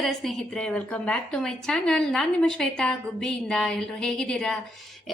ನಮಸ್ಕಾರ ಸ್ನೇಹಿತರೆ welcome back to my channel ನಾನು ನಿಮ್ಮ ಶ್ವೇತಾ, ಗುಬ್ಬಿಯಿಂದ. ಎಲ್ಲರೂ ಹೇಗಿದ್ದೀರಾ?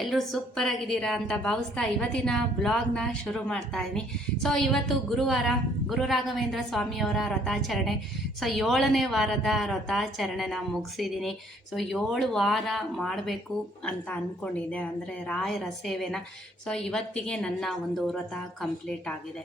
ಎಲ್ಲರೂ ಸೂಪರ್ ಆಗಿದ್ದೀರಾ ಅಂತ ಭಾವಿಸ್ತಾ ಇವತ್ತಿನ ಬ್ಲಾಗ್ನ ಶುರು ಮಾಡ್ತಾ ಇದ್ದೀನಿ ಸೊ ಇವತ್ತು ಗುರುವಾರ, ಗುರು ರಾಘವೇಂದ್ರ ಸ್ವಾಮಿಯವರ ವ್ರತಾಚರಣೆ ಸೊ ಏಳನೇ ವಾರದ ವ್ರತಾಚರಣೆನ ಮುಗಿಸಿದ್ದೀನಿ ಸೊ ಏಳು ವಾರ ಮಾಡಬೇಕು ಅಂತ ಅಂದ್ಕೊಂಡಿದ್ದೆ ಅಂದರೆ ರಾಯರ ಸೇವೆನ. ಸೊ ಇವತ್ತಿಗೆ ನನ್ನ ಒಂದು ವ್ರತ ಕಂಪ್ಲೀಟ್ ಆಗಿದೆ.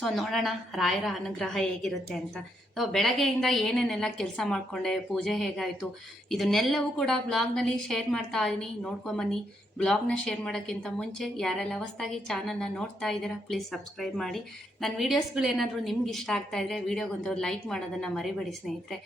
ಸೊ ನೋಡೋಣ ರಾಯರ ಅನುಗ್ರಹ ಹೇಗಿರುತ್ತೆ ಅಂತ. ಸೊ ಬೆಳಗ್ಗೆಯಿಂದ ಏನೇನೆಲ್ಲ ಕೆಲಸ ಮಾಡಿಕೊಂಡೆ, ಪೂಜೆ ಹೇಗಾಯಿತು, ಇದನ್ನೆಲ್ಲವೂ ಕೂಡ ಬ್ಲಾಗ್ನಲ್ಲಿ ಶೇರ್ ಮಾಡ್ತಾ ಇದ್ದೀನಿ ನೋಡ್ಕೊಂಬನ್ನಿ ಬ್ಲಾಗ್ನ ಶೇರ್ ಮಾಡೋಕ್ಕಿಂತ ಮುಂಚೆ ಯಾರೆಲ್ಲ ಹೊಸ್ದಾಗಿ ಚಾನಲ್ನ ನೋಡ್ತಾ ಇದ್ದೀರಾ, ಪ್ಲೀಸ್ ಸಬ್ಸ್ಕ್ರೈಬ್ ಮಾಡಿ. ನನ್ನ ವೀಡಿಯೋಸ್ಗಳು ಏನಾದರೂ ನಿಮ್ಗೆ ಇಷ್ಟ ಆಗ್ತಾ ಇದ್ದರೆ ವೀಡಿಯೋಗೊಂದು ಲೈಕ್ ಮಾಡೋದನ್ನು ಮರಿಬೇಡಿ ಸ್ನೇಹಿತರೆ.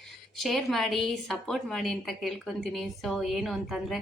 ಶೇರ್ ಮಾಡಿ, ಸಪೋರ್ಟ್ ಮಾಡಿ ಅಂತ ಕೇಳ್ಕೊತೀನಿ. ಸೊ ಏನು ಅಂತಂದರೆ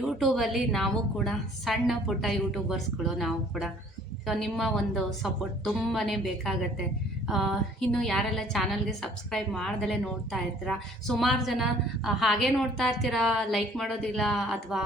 ಯೂಟ್ಯೂಬಲ್ಲಿ ನಾವು ಕೂಡ ಸಣ್ಣ ಪುಟ್ಟ ಯೂಟ್ಯೂಬರ್ಸ್ಗಳು ನಾವು ಕೂಡ. ಸೊ ನಿಮ್ಮ ಒಂದು ಸಪೋರ್ಟ್ ತುಂಬಾ ಬೇಕಾಗತ್ತೆ. ಇನ್ನು ಯಾರೆಲ್ಲ ಚಾನಲ್ಗೆ ಸಬ್ಸ್ಕ್ರೈಬ್ ಮಾಡ್ದಲೇ ನೋಡ್ತಾ ಇರ್ತೀರಾ? ಸುಮಾರು ಜನ ಹಾಗೆ ನೋಡ್ತಾ ಇರ್ತೀರಾ? ಲೈಕ್ ಮಾಡೋದಿಲ್ಲ ಅಥವಾ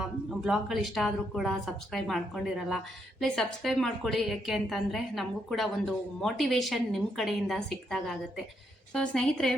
ಬ್ಲಾಗ್ಗಳು ಇಷ್ಟ ಆದರೂ ಕೂಡ ಸಬ್ಸ್ಕ್ರೈಬ್ ಮಾಡ್ಕೊಂಡಿರಲ್ಲ. ಪ್ಲೀಸ್ ಸಬ್ಸ್ಕ್ರೈಬ್ ಮಾಡ್ಕೊಳ್ಳಿ. ಯಾಕೆ ಅಂತಂದರೆ ನಮಗೂ ಕೂಡ ಒಂದು ಮೋಟಿವೇಶನ್ ನಿಮ್ಮ ಕಡೆಯಿಂದ ಸಿಕ್ಕಿದಾಗುತ್ತೆ ಸೊ, ಸ್ನೇಹಿತರೆ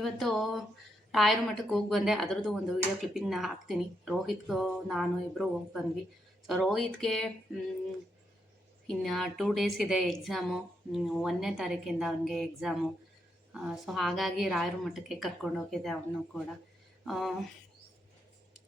ಇವತ್ತು ರಾಯರ ಮಠಕ್ಕೆ ಹೋಗಿ ಬಂದೆ. ಅದರದ್ದು ಒಂದು ವಿಡಿಯೋ ಕ್ಲಿಪ್ಪಿಂಗ್ನ ಹಾಕ್ತೀನಿ. ರೋಹಿತ್ಗೂ, ನಾನು ಇಬ್ಬರು ಹೋಗಿ ಬಂದ್ವಿ. ಸೊ, ರೋಹಿತ್ಗೆ ಇನ್ನು ಟೂ ಡೇಸ್ ಇದೆ ಎಕ್ಸಾಮು ಒಂದನೇ ತಾರೀಕಿಂದ ಅವನಿಗೆ ಎಕ್ಸಾಮು ಸೊ ಹಾಗಾಗಿ ರಾಯರ ಮಠಕ್ಕೆ ಹೋಗಿದೆ ಅವನು ಕೂಡ.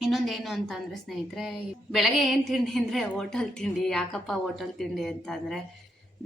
ಇನ್ನೊಂದೇನು ಅಂತ ಅಂದರೆ ಸ್ನೇಹಿತರೆ ಬೆಳಗ್ಗೆ ಏನು ತಿಂಡಿ ಅಂದರೆ ಹೋಟೆಲ್ ತಿಂಡಿ, ಯಾಕಪ್ಪ ಹೋಟೆಲ್ ತಿಂಡಿ ಅಂತ ಅಂದರೆ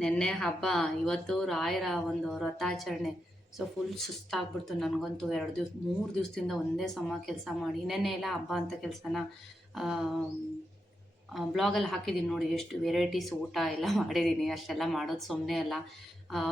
ನಿನ್ನೆ ಹಬ್ಬ, ಇವತ್ತು ರಾಯರ ಒಂದು ವ್ರತಾಚರಣೆ. ಸೊ ಫುಲ್ ಸುಸ್ತಾಗ್ಬಿಡ್ತು ನನಗಂತೂ ಎರಡು ದಿವ್ಸ, ಮೂರು ದಿವಸದಿಂದ ಒಂದೇ ಸಮ ಕೆಲಸ ಮಾಡಿ, ನೆನ್ನೆ ಎಲ್ಲ ಹಬ್ಬ ಅಂತ ಕೆಲಸನ ಬ್ಲಾಗಲ್ಲಿ ಹಾಕಿದ್ದೀನಿ ನೋಡಿ, ಎಷ್ಟು ವೆರೈಟೀಸ್ ಊಟ ಎಲ್ಲ ಮಾಡಿದ್ದೀನಿ ಅಷ್ಟೆಲ್ಲ ಮಾಡೋದು ಸುಮ್ಮನೆ ಅಲ್ಲ.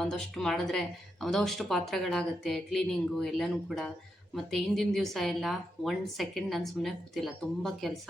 ಒಂದಷ್ಟು ಮಾಡಿದ್ರೆ ಒಂದಷ್ಟು ಪಾತ್ರೆಗಳಾಗುತ್ತೆ ಕ್ಲೀನಿಂಗು ಎಲ್ಲನೂ ಕೂಡ. ಮತ್ತು ಹಿಂದಿನ ದಿವಸ ಎಲ್ಲ ಒನ್ ಸೆಕೆಂಡ್ ನಾನು ಸುಮ್ಮನೆ ಕೂತಿಲ್ಲ, ತುಂಬ ಕೆಲಸ.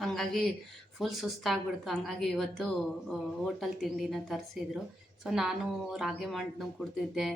ಹಾಗಾಗಿ ಫುಲ್ ಸುಸ್ತಾಗ್ಬಿಡ್ತು. ಹಂಗಾಗಿ ಇವತ್ತು ಹೋಟೆಲ್ ತಿಂಡಿನ ತರಿಸಿದ್ರು. ಸೊ ನಾನು ರಾಗಿ ಮಾಡಿದ್ನು ಕುಡ್ದಿದ್ದೆ.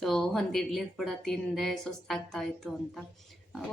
ಸೊ ಒಂದು ಇಡ್ಲಿ ಕೂಡ ತಿಂದೆ ಸುಸ್ತಾಗ್ತಾಯಿತ್ತು ಅಂತ.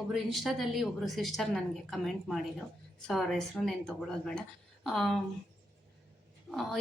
ಒಬ್ಬರು ಇನ್ಸ್ಟಾದಲ್ಲಿ ಒಬ್ಬರು ಸಿಸ್ಟರ್ ನನಗೆ ಕಮೆಂಟ್ ಮಾಡಿದ್ರು. ಸೊ ಅವ್ರ ಹೆಸರು ನೇನು ತೊಗೊಳೋದು ಬೇಡ.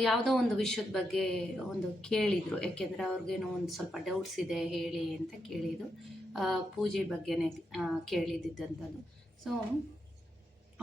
ಯಾವುದೋ ಒಂದು ವಿಷಯದ ಬಗ್ಗೆ ಒಂದು ಕೇಳಿದರು. ಯಾಕೆಂದರೆ ಅವ್ರಿಗೇನೋ ಒಂದು ಸ್ವಲ್ಪ ಡೌಟ್ಸ್ ಇದೆ, ಹೇಳಿ ಅಂತ ಕೇಳಿದರು. ಪೂಜೆ ಬಗ್ಗೆನೇ ಕೇಳಿದ್ದಂಥದ್ದು ಸೊ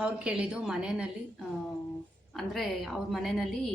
ಅವ್ರು ಕೇಳಿದ್ದು ಮನೆಯಲ್ಲಿ ಅಂದರೆ ಅವ್ರ ಮನೆಯಲ್ಲಿ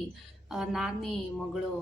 ನಾದಿನಿ ಮಗಳು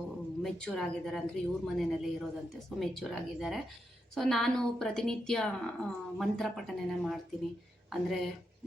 ಮೆಚೂರ್ ಆಗಿದ್ದಾರೆ ಅಂದರೆ ಇವ್ರ ಮನೆಯಲ್ಲೇ ಇರೋದಂತೆ. ಸೊ ಮೆಚೂರ್ ಆಗಿದ್ದಾರೆ. ಸೊ ನಾನು ಪ್ರತಿನಿತ್ಯ ಮಂತ್ರ ಪಠನೆನ ಮಾಡ್ತೀನಿ. ಅಂದರೆ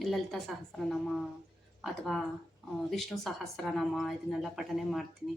ಲಲಿತ ಸಹಸ್ರನಾಮ ಅಥವಾ ವಿಷ್ಣು ಸಹಸ್ರನಾಮ ಇದನ್ನೆಲ್ಲ ಪಠನೆ ಮಾಡ್ತೀನಿ.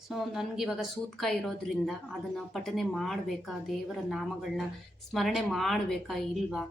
ಸೊ ನನಗಿವಾಗ ಸೂತ್ಕ ಇರೋದ್ರಿಂದ ಅದನ್ನು ಪಠನೆ ಮಾಡಬೇಕಾ, ದೇವರ ನಾಮಗಳನ್ನ ಸ್ಮರಣೆ ಮಾಡಬೇಕಾ ಇಲ್ವಾ,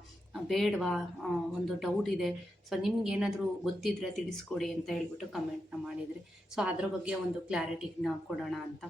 ಬೇಡವಾ ಒಂದು ಡೌಟ್ ಇದೆ. ಸೊ ನಿಮ್ಗೇನಾದರೂ ಗೊತ್ತಿದ್ರೆ ತಿಳಿಸ್ಕೊಡಿ ಅಂತ ಹೇಳ್ಬಿಟ್ಟು ಕಮೆಂಟ್ನ ಮಾಡಿದರೆ. ಸೊ ಅದ್ರ ಬಗ್ಗೆ ಒಂದು ಕ್ಲಾರಿಟಿನ ಕೊಡೋಣ ಅಂತ.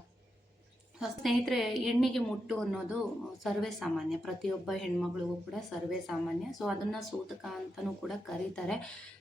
ಸ್ನೇಹಿತರೆ ಹೆಣ್ಣಿಗೆ ಮುಟ್ಟು ಅನ್ನೋದು ಸರ್ವೇ ಸಾಮಾನ್ಯ. ಪ್ರತಿಯೊಬ್ಬ ಹೆಣ್ಮಗಳಿಗೂ ಕೂಡ ಸರ್ವೇ ಸಾಮಾನ್ಯ. ಸೊ ಅದನ್ನು ಸೂತಕ ಅಂತಲೂ ಕೂಡ ಕರೀತಾರೆ.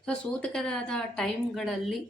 ಸೊ ಸೂತಕದ ಟೈಮ್ಗಳಲ್ಲಿ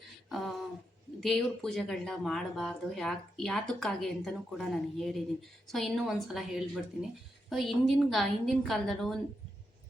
ದೇವ್ರ ಪೂಜೆಗಳನ್ನ ಮಾಡಬಾರ್ದು, ಯಾಕೆ, ಯಾತಕ್ಕಾಗಿ ಅಂತಲೂ ಕೂಡ ನಾನು ಹೇಳಿದ್ದೀನಿ ಸೊ ಇನ್ನೂ ಒಂದು ಸಲ ಹೇಳ್ಬಿಡ್ತೀನಿ. ಸೊ ಹಿಂದಿನ ಹಿಂದಿನ ಕಾಲದಲ್ಲೂ,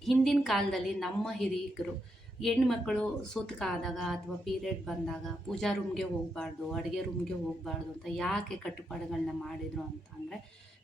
ಹಿಂದಿನ ಕಾಲದಲ್ಲಿ ನಮ್ಮ ಹಿರಿಯರು ಹೆಣ್ಮಕ್ಳು ಸೂತಕ ಆದಾಗ ಅಥವಾ ಪೀರಿಯಡ್ ಬಂದಾಗ ಪೂಜಾ ರೂಮ್ಗೆ ಹೋಗಬಾರ್ದು, ಅಡುಗೆ ರೂಮ್ಗೆ ಹೋಗಬಾರ್ದು ಅಂತ ಯಾಕೆ ಕಟ್ಟುಪಾಡುಗಳನ್ನ ಮಾಡಿದರು ಅಂತ ಅಂದರೆ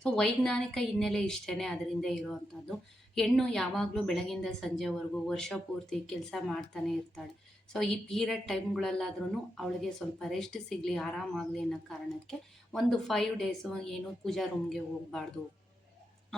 ಸೊ ವೈಜ್ಞಾನಿಕ ಹಿನ್ನೆಲೆ ಇಷ್ಟೇ ಅದರಿಂದ ಇರುವಂಥದ್ದು ಹೆಣ್ಣು ಯಾವಾಗಲೂ ಬೆಳಗಿಂದ ಸಂಜೆವರೆಗೂ ವರ್ಷ ಪೂರ್ತಿ ಕೆಲಸ ಮಾಡ್ತಾನೆ ಇರ್ತಾಳೆ. ಸೊ ಈ ಪೀರಿಯಡ್ ಟೈಮ್ಗಳಲ್ಲಾದ್ರೂ ಅವಳಿಗೆ ಸ್ವಲ್ಪ ರೆಸ್ಟ್ ಸಿಗಲಿ, ಆರಾಮಾಗಲಿ ಅನ್ನೋ ಕಾರಣಕ್ಕೆ ಒಂದು ಫೈವ್ ಡೇಸು ಏನು ಪೂಜಾ ರೂಮ್ಗೆ ಹೋಗಬಾರ್ದು.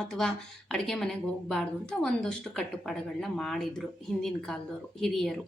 ಅಥವಾ ಅಡುಗೆ ಮನೆಗೆ ಹೋಗಬಾರ್ದು ಅಂತ ಒಂದಷ್ಟು ಕಟ್ಟುಪಾಡುಗಳನ್ನ ಮಾಡಿದರು ಹಿಂದಿನ ಕಾಲದವರು, ಹಿರಿಯರು.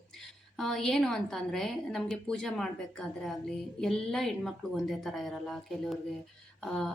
ಏನು ಅಂತಂದರೆ ನಮಗೆ ಪೂಜೆ ಮಾಡಬೇಕಾದ್ರೆ ಆಗಲಿ ಎಲ್ಲ ಹೆಣ್ಮಕ್ಳು ಒಂದೇ ಥರ ಇರಲ್ಲ. ಕೆಲವ್ರಿಗೆ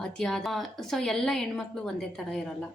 ಅತಿಯಾದ ಸೊ ಎಲ್ಲ ಹೆಣ್ಮಕ್ಳು ಒಂದೇ ಥರ ಇರಲ್ಲ.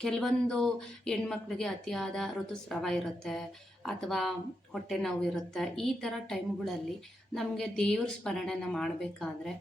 ಕೆಲವೊಂದು ಹೆಣ್ಮಕ್ಳಿಗೆ ಅತಿಯಾದ ಋತುಸ್ರಾವ ಇರುತ್ತೆ. ಅಥವಾ ಹೊಟ್ಟೆ ನೋವು ಇರುತ್ತೆ, ಈ ಥರ ಟೈಮ್ಗಳಲ್ಲಿ ನಮಗೆ ದೇವ್ರ ಸ್ಮರಣೆನ ಮಾಡಬೇಕಾದ್ರೆ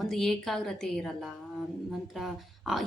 ಒಂದು ಏಕಾಗ್ರತೆ ಇರಲ್ಲ. ನಂತರ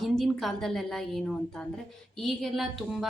ಹಿಂದಿನ ಕಾಲದಲ್ಲೆಲ್ಲ ಏನು ಅಂತ ಅಂದರೆ, ಈಗೆಲ್ಲ ತುಂಬ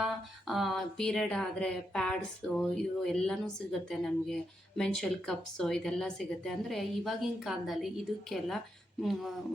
ಪೀರಿಯಡ್ ಆದರೆ ಪ್ಯಾಡ್ಸು ಇವು ಎಲ್ಲನೂ ಸಿಗುತ್ತೆ ನಮಗೆ. ಮೆನ್ಷಲ್ ಕಪ್ಸು, ಇದೆಲ್ಲ ಸಿಗುತ್ತೆ. ಅಂದರೆ ಇವಾಗಿನ ಕಾಲದಲ್ಲಿ ಇದಕ್ಕೆಲ್ಲ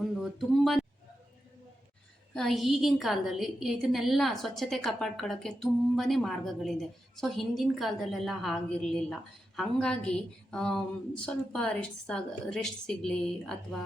ಒಂದು ತುಂಬ ಈಗಿನ ಕಾಲದಲ್ಲಿ ಇದನ್ನೆಲ್ಲ ಸ್ವಚ್ಛತೆ ಕಾಪಾಡ್ಕೊಳ್ಳೋಕ್ಕೆ ತುಂಬಾ ಮಾರ್ಗಗಳಿದೆ. ಸೊ ಹಿಂದಿನ ಕಾಲದಲ್ಲೆಲ್ಲ ಹಾಗಿರಲಿಲ್ಲ. ಹಾಗಾಗಿ ಸ್ವಲ್ಪ ರೆಸ್ಟ್ ರೆಸ್ಟ್ ಸಿಗಲಿ ಅಥವಾ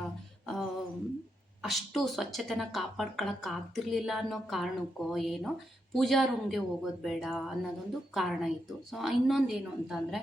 ಅಷ್ಟು ಸ್ವಚ್ಛತೆನ ಕಾಪಾಡ್ಕೊಳಕ್ಕಾಗ್ತಿರ್ಲಿಲ್ಲ ಅನ್ನೋ ಕಾರಣಕ್ಕೋ ಏನೋ ಪೂಜಾ ರೂಮ್ಗೆ ಹೋಗೋದು ಬೇಡ ಅನ್ನೋದೊಂದು ಕಾರಣ ಇತ್ತು. ಸೊ ಇನ್ನೊಂದೇನು ಅಂತ ಅಂದರೆ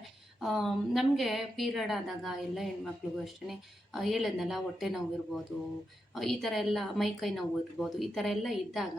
ನಮಗೆ ಪೀರಿಯಡ್ ಆದಾಗ ಎಲ್ಲ ಹೆಣ್ಮಕ್ಳಿಗೂ ಅಷ್ಟೇ ಹೇಳಿದ್ನಲ್ಲ ಹೊಟ್ಟೆ ನೋವು ಇರ್ಬೋದು ಆ, ಈ ಥರ ಎಲ್ಲ ಮೈಕೈ ನೋವು ಇರ್ಬೋದು, ಈ ಥರ ಎಲ್ಲ ಇದ್ದಾಗ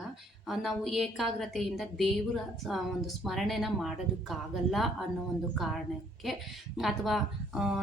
ನಾವು ಏಕಾಗ್ರತೆಯಿಂದ ದೇವರ ಒಂದು ಸ್ಮರಣೆನ ಮಾಡೋದಕ್ಕಾಗಲ್ಲ ಅನ್ನೋ ಒಂದು ಕಾರಣಕ್ಕೆ ಅಥವಾ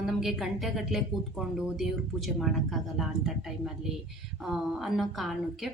ನಮಗೆ ಗಂಟೆಗಟ್ಟಲೆ ಕೂತ್ಕೊಂಡು ದೇವ್ರ ಪೂಜೆ ಮಾಡೋಕ್ಕಾಗಲ್ಲ ಅಂಥ ಟೈಮಲ್ಲಿ ಅನ್ನೋ ಕಾರಣಕ್ಕೆ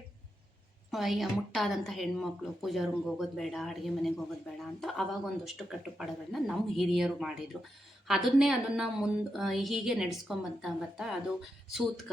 ಮುಟ್ಟಾದಂಥ ಹೆಣ್ಮಕ್ಳು, ಪೂಜಾ ರೂಮ್ಗೆ ಹೋಗೋದು ಬೇಡ, ಅಡುಗೆ ಮನೆಗೆ ಹೋಗೋದು ಬೇಡ ಅಂತ ಅವಾಗ ಒಂದಷ್ಟು ಕಟ್ಟುಪಾಡುಗಳನ್ನ ನಮ್ಮ ಹಿರಿಯರು ಮಾಡಿದರು. ಅದನ್ನೇ ಅದನ್ನು ಮುಂದೆ ಹೀಗೆ ನಡೆಸ್ಕೊಂಬಂತ ಬರ್ತಾ ಅದು ಸೂತ್ಕ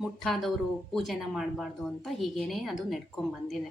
ಮುಟ್ಟಾದವರು ಪೂಜೆನ ಮಾಡಬಾರ್ದು ಅಂತ ಹೀಗೇನೆ ಅದು ನಡ್ಕೊಂಬಂದಿದೆ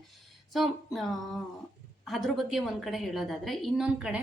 ಸೊ ಅದ್ರ ಬಗ್ಗೆ ಒಂದು ಕಡೆ ಹೇಳೋದಾದರೆ, ಇನ್ನೊಂದು ಕಡೆ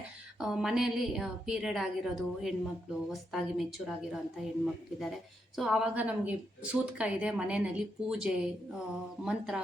ಮನೆಯಲ್ಲಿ ಪೀರಿಯಡ್ ಆಗಿರೋದು, ಹೆಣ್ಮಕ್ಳು ಹೊಸ್ದಾಗಿ ಮೆಚೂರ್ ಆಗಿರೋ ಅಂಥ ಹೆಣ್ಮಕ್ಳಿದ್ದಾರೆ. ಸೊ ಆವಾಗ ನಮಗೆ ಸೂತ್ಕ ಇದೆ ಮನೆಯಲ್ಲಿ ಪೂಜೆ ಮಂತ್ರ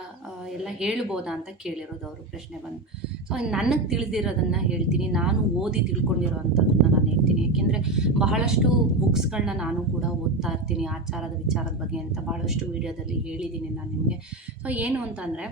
ಎಲ್ಲ ಹೇಳ್ಬೋದಾ ಅಂತ ಕೇಳಿರೋದು ಅವರು ಪ್ರಶ್ನೆ ಬಂದು. ಸೊ ನನಗೆ ತಿಳಿದಿರೋದನ್ನು ಹೇಳ್ತೀನಿ, ನಾನು ಓದಿ ತಿಳ್ಕೊಂಡಿರೋ ಅಂಥದ್ದನ್ನು ನಾನು ಹೇಳ್ತೀನಿ. ಯಾಕೆಂದ್ರೆ ಬಹಳಷ್ಟು ಬುಕ್ಸ್ಗಳನ್ನ ನಾನು ಕೂಡ ಓದ್ತಾ ಇರ್ತೀನಿ, ಆಚಾರದ ವಿಚಾರದ ಬಗ್ಗೆ ಅಂತ ಬಹಳಷ್ಟು ವಿಡಿಯೋದಲ್ಲಿ ಹೇಳಿದ್ದೀನಿ ನಾನು ನಿಮಗೆ. ಸೊ ಏನು ಅಂತಂದರೆ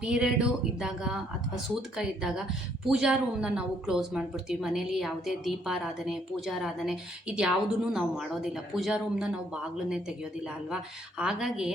ಪೀರಿಯಡು ಇದ್ದಾಗ ಅಥವಾ ಸೂತಕ ಇದ್ದಾಗ ಪೂಜಾ ರೂಮ್ನ ನಾವು ಕ್ಲೋಸ್ ಮಾಡಿಬಿಡ್ತೀವಿ. ಮನೇಲಿ ಯಾವುದೇ ದೀಪಾರಾಧನೆ, ಪೂಜಾರಾಧನೆ ಇದು ಯಾವುದೂ ನಾವು ಮಾಡೋದಿಲ್ಲ. ಪೂಜಾ ರೂಮ್ನ ನಾವು ಬಾಗಿಲನ್ನೇ ತೆಗೆಯೋದಿಲ್ಲ ಅಲ್ವಾ? ಹಾಗಾಗಿ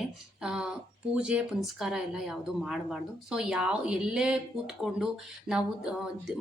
ಪೂಜೆ, ಪುನಸ್ಕಾರ ಎಲ್ಲ ಯಾವುದು ಮಾಡಬಾರ್ದು. ಸೊ ಯಾವ, ಎಲ್ಲೇ ಕೂತ್ಕೊಂಡು ನಾವು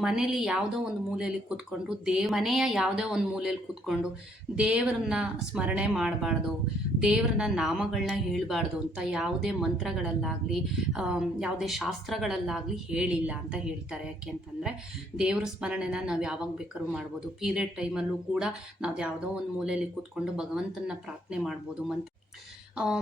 ಮನೇಲಿ ಯಾವುದೋ ಒಂದು ಮೂಲೆಯಲ್ಲಿ ಕೂತ್ಕೊಂಡು ದೇ ಮನೆಯ ಯಾವುದೋ ಒಂದು ಮೂಲೆಯಲ್ಲಿ ಕೂತ್ಕೊಂಡು ದೇವರನ್ನ ಸ್ಮರಣೆ ಮಾಡಬಾರ್ದು, ದೇವರನ್ನ ನಾಮಗಳನ್ನ ಹೇಳಬಾರ್ದು ಅಂತ ಯಾವುದೇ ಮಂತ್ರಗಳಲ್ಲಾಗಲಿ ಯಾವುದೇ ಶಾಸ್ತ್ರಗಳಲ್ಲಾಗಲಿ ಹೇಳಿಲ್ಲ ಅಂತ ಹೇಳ್ತಾರೆ. ಯಾಕೆ ಅಂತಂದರೆ ದೇವರ ಸ್ಮರಣೆನ ನಾವು ಯಾವಾಗ ಬೇಕಾದ್ರೂ ಮಾಡ್ಬೋದು. ಪೀರಿಯಡ್ ಟೈಮಲ್ಲೂ ಕೂಡ ನಾವು ಯಾವುದೋ ಒಂದು ಮೂಲೆಯಲ್ಲಿ ಕೂತ್ಕೊಂಡು ಭಗವಂತನ ಪ್ರಾರ್ಥನೆ ಮಾಡ್ಬೋದು, ಮಂತ್ರ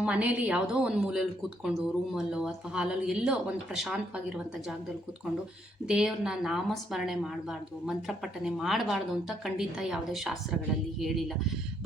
ಮನೇಲಿ ಯಾವುದೋ ಒಂದು ಮೂಲೆಯಲ್ಲಿ ಕೂತ್ಕೊಂಡು, ರೂಮಲ್ಲೋ ಅಥವಾ ಹಾಲಲ್ಲೋ ಎಲ್ಲೋ ಒಂದು ಪ್ರಶಾಂತವಾಗಿರುವಂಥ ಜಾಗದಲ್ಲಿ ಕೂತ್ಕೊಂಡು ದೇವ್ರನ್ನ ನಾಮಸ್ಮರಣೆ ಮಾಡಬಾರ್ದು, ಮಂತ್ರಪಠನೆ ಮಾಡಬಾರ್ದು ಅಂತ ಖಂಡಿತ ಯಾವುದೇ ಶಾಸ್ತ್ರಗಳಲ್ಲಿ ಹೇಳಿಲ್ಲ.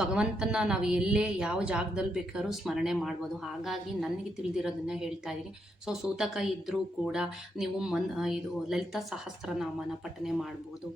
ಭಗವಂತನ ನಾವು ಎಲ್ಲೇ ಯಾವ ಜಾಗದಲ್ಲಿ ಬೇಕಾದ್ರೂ ಸ್ಮರಣೆ ಮಾಡ್ಬೋದು. ಹಾಗಾಗಿ ನನಗೆ ತಿಳಿದಿರೋದನ್ನ ಹೇಳ್ತಾ ಇದ್ದೀನಿ. ಸೊ ಸೂತಕ ಇದ್ದರೂ ಕೂಡ ನೀವು ಮನ್ ಇದು ಲಲಿತಾ ಸಹಸ್ರನಾಮನ ಪಠನೆ ಮಾಡ್ಬೋದು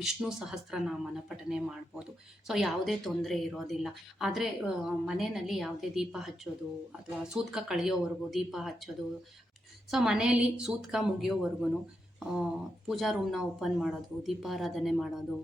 ವಿಷ್ಣು ಸಹಸ್ರನಾಮನ ಪಠನೆ ಮಾಡ್ಬೋದು. ಸೊ ಯಾವುದೇ ತೊಂದರೆ ಇರೋದಿಲ್ಲ. ಆದರೆ ಮನೆಯಲ್ಲಿ ಯಾವುದೇ ದೀಪ ಹಚ್ಚೋದು ಅಥವಾ ಸೂತ್ಕ ಕಳೆಯೋವರೆಗೂ ದೀಪ ಹಚ್ಚೋದು. ಸೊ ಮನೆಯಲ್ಲಿ ಸೂತ್ಕ ಮುಗಿಯೋವರೆಗೂ ಪೂಜಾ ರೂಮ್ನ ಓಪನ್ ಮಾಡೋದು, ದೀಪಾರಾಧನೆ ಮಾಡೋದು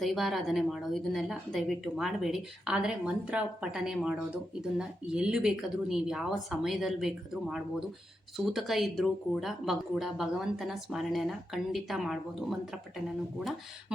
ದೈವಾರಾಧನೆ ಮಾಡೋದು, ಇದನ್ನೆಲ್ಲ ದಯವಿಟ್ಟು ಮಾಡಬೇಡಿ. ಆದರೆ ಮಂತ್ರ ಪಠನೆ ಮಾಡೋದು, ಇದನ್ನು ಎಲ್ಲಿ ಬೇಕಾದರೂ ನೀವು ಯಾವ ಸಮಯದಲ್ಲಿ ಬೇಕಾದರೂ ಮಾಡ್ಬೋದು. ಸೂತಕ ಇದ್ದರೂ ಕೂಡ ಬ ಕೂಡ ಭಗವಂತನ ಸ್ಮರಣೆನ ಖಂಡಿತ ಮಾಡ್ಬೋದು, ಮಂತ್ರ ಪಠನೆನೂ ಕೂಡ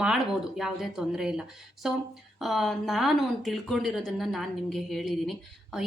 ಮಾಡ್ಬೋದು, ಯಾವುದೇ ತೊಂದರೆ ಇಲ್ಲ. ಸೊ ನಾನು ಒಂದು ತಿಳ್ಕೊಂಡಿರೋದನ್ನು ನಾನು ನಿಮಗೆ ಹೇಳಿದ್ದೀನಿ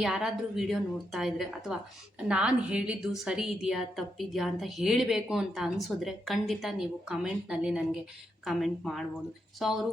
ಯಾರಾದರೂ ವಿಡಿಯೋ ನೋಡ್ತಾ ಇದ್ದರೆ ಅಥವಾ ನಾನು ಹೇಳಿದ್ದು ಸರಿ ಇದೆಯಾ, ತಪ್ಪಿದೆಯಾ ಅಂತ ಹೇಳಬೇಕು ಅಂತ ಅನಿಸಿದ್ರೆ ಖಂಡಿತ ನೀವು ಕಮೆಂಟ್ನಲ್ಲಿ ನನಗೆ ಕಮೆಂಟ್ ಮಾಡ್ಬೋದು. ಸೊ ಅವರು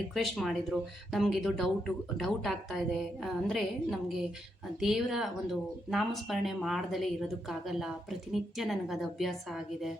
ರಿಕ್ವೆಸ್ಟ್ ಮಾಡಿದರು. ನಮಗಿದು ಡೌಟು ಡೌಟ್ ಆಗ್ತಾ ಇದೆ. ಅಂದರೆ ನಮಗೆ ದೇವರ ಒಂದು ನಾಮಸ್ಮರಣೆ ಮಾಡ್ದಲೇ ಇರೋದಕ್ಕಾಗಲ್ಲ. ಪ್ರತಿನಿತ್ಯ ನನಗದು ಅಭ್ಯಾಸ ಆಗಿದೆ.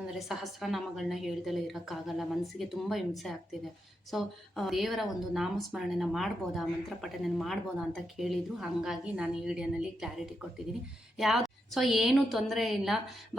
ಅಂದರೆ ಸಹಸ್ರನಾಮಗಳನ್ನ ಹೇಳ್ದಲೇ ಇರೋಕ್ಕಾಗಲ್ಲ. ಮನಸ್ಸಿಗೆ ತುಂಬ ಹಿಂಸೆ ಆಗ್ತಿದೆ. ಸೊ ದೇವರ ಒಂದು ನಾಮಸ್ಮರಣೆನ ಮಾಡ್ಬೋದಾ? ಮಂತ್ರ ಪಠನೆ ಮಾಡ್ಬೋದಾ ಅಂತ ಕೇಳಿದ್ರು. ಹಾಗಾಗಿ ನಾನು ಈ ವಿಡಿಯೋನಲ್ಲಿ ಕ್ಲಾರಿಟಿ ಕೊಟ್ಟಿದ್ದೀನಿ. ಯಾವ ಸೊ ಏನು ತೊಂದರೆ ಇಲ್ಲ.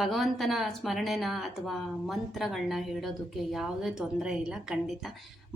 ಭಗವಂತನ ಸ್ಮರಣೆನ ಅಥವಾ ಮಂತ್ರಗಳನ್ನ ಹೇಳೋದಕ್ಕೆ ಯಾವುದೇ ತೊಂದರೆ ಇಲ್ಲ. ಖಂಡಿತ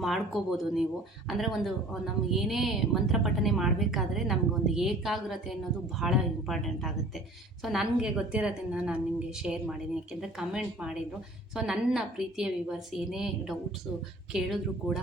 ಮಾಡ್ಕೋಬೋದು ನೀವು. ಅಂದರೆ ಒಂದು ನಮ್ಗೆ ಏನೇ ಮಂತ್ರ ಪಠನೆ ಮಾಡಬೇಕಾದ್ರೆ ನಮಗೊಂದು ಏಕಾಗ್ರತೆ ಅನ್ನೋದು ಬಹಳ ಇಂಪಾರ್ಟೆಂಟ್ ಆಗುತ್ತೆ. ಸೊ ನನಗೆ ಗೊತ್ತಿರೋದನ್ನು ನಾನು ನಿಮಗೆ ಶೇರ್ ಮಾಡಿದ್ದೀನಿ ಯಾಕೆಂದರೆ ಕಮೆಂಟ್ ಮಾಡಿದರು ಸೊ ನನ್ನ ಪ್ರೀತಿಯ ವಿವರ್ಸ್ ಏನೇ ಡೌಟ್ಸು ಕೇಳಿದ್ರು ಕೂಡ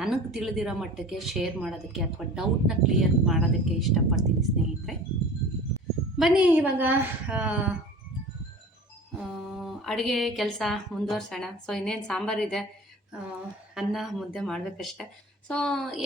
ನನಗೆ ತಿಳಿದಿರೋ ಮಟ್ಟಕ್ಕೆ ಶೇರ್ ಮಾಡೋದಕ್ಕೆ ಅಥವಾ ಡೌಟ್ನ ಕ್ಲಿಯರ್ ಮಾಡೋದಕ್ಕೆ ಇಷ್ಟಪಡ್ತೀನಿ ಸ್ನೇಹಿತರೆ. ಬನ್ನಿ ಇವಾಗ ಅಡುಗೆ ಕೆಲಸ ಮುಂದುವರ್ಸೋಣ. ಸೊ ಇನ್ನೇನು ಸಾಂಬಾರಿದೆ? ಅನ್ನ ಮುದ್ದೆ ಮಾಡಬೇಕಷ್ಟೆ. ಸೊ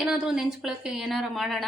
ಏನಾದರೂ ನೆಂಚ್ಕೊಳ್ಳೋಕ್ಕೆ ಏನಾದ್ರು ಮಾಡೋಣ?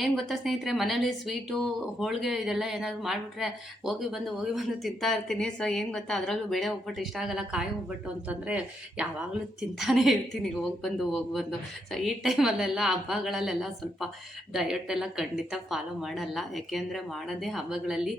ಏನು ಗೊತ್ತಾ ಸ್ನೇಹಿತರೆ, ಮನೇಲಿ ಸ್ವೀಟು ಹೋಳಿಗೆ ಇದೆಲ್ಲ ಏನಾದರೂ ಮಾಡಿಬಿಟ್ರೆ ಹೋಗಿ ಬಂದು ಹೋಗಿ ಬಂದು ತಿಂತಾ ಇರ್ತೀನಿ. ಸೊ ಏನು ಗೊತ್ತಾ? ಅದರಲ್ಲೂ ಬೇಳೆ ಒಬ್ಬಟ್ಟು ಇಷ್ಟ ಆಗಲ್ಲ, ಕಾಯಿ ಒಬ್ಬಟ್ಟು ಅಂತಂದರೆ ಯಾವಾಗಲೂ ತಿಂತಾನೇ ಇರ್ತೀನಿ ಹೋಗಿ ಬಂದು ಹೋಗಿ ಬಂದು. ಸೊ ಈ ಟೈಮಲ್ಲೆಲ್ಲ ಹಬ್ಬಗಳಲ್ಲೆಲ್ಲ ಸ್ವಲ್ಪ ಡಯಟ್ ಎಲ್ಲ ಖಂಡಿತ ಫಾಲೋ ಮಾಡಲ್ಲ. ಯಾಕೆಂದರೆ ಮಾಡೋದೇ ಹಬ್ಬಗಳಲ್ಲಿ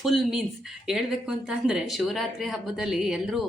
ಫುಲ್ ಮೀನ್ಸ್ ಹೇಳಬೇಕು ಅಂತಂದರೆ ಶಿವರಾತ್ರಿ ಹಬ್ಬದಲ್ಲಿ ಎಲ್ಲರೂ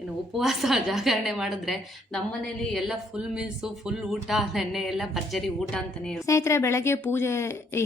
ಏನು ಉಪವಾಸ ಜಾಗರಣೆ ಮಾಡಿದ್ರೆ ನಮ್ಮನೇಲಿ ಎಲ್ಲ ಫುಲ್ ಮೀಲ್ಸು ಫುಲ್ ಊಟ, ನೆನ್ನೆ ಎಲ್ಲ ಭರ್ಜರಿ ಊಟ ಅಂತಲೇ ಸ್ನೇಹಿತರೆ, ಬೆಳಗ್ಗೆ ಪೂಜೆ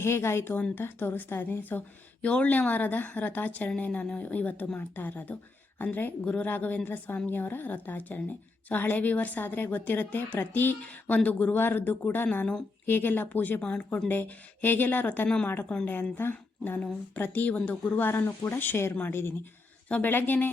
ಹೇಗಾಯಿತು ಅಂತ ತೋರಿಸ್ತಾ ಇದ್ದೀನಿ. ಸೊ ಏಳನೇ ವಾರದ ರಥಾಚರಣೆ ನಾನು ಇವತ್ತು ಮಾಡ್ತಾ ಇರೋದು. ಅಂದರೆ ಗುರು ರಾಘವೇಂದ್ರ ಸ್ವಾಮಿಯವರ ವ್ರತಾಚರಣೆ ಸೊ ಹಳೆ ವ್ಯೂವರ್ಸ್ ಆದರೆ ಗೊತ್ತಿರುತ್ತೆ, ಪ್ರತಿ ಒಂದು ಗುರುವಾರದ್ದು ಕೂಡ ನಾನು ಹೇಗೆಲ್ಲ ಪೂಜೆ ಮಾಡಿಕೊಂಡೆ, ಹೇಗೆಲ್ಲ ವ್ರತನ ಮಾಡಿಕೊಂಡೆ ಅಂತ ನಾನು ಪ್ರತಿ ಒಂದು ಗುರುವಾರನೂ ಕೂಡ ಶೇರ್ ಮಾಡಿದ್ದೀನಿ. ಸೊ ಬೆಳಗ್ಗೆನೆ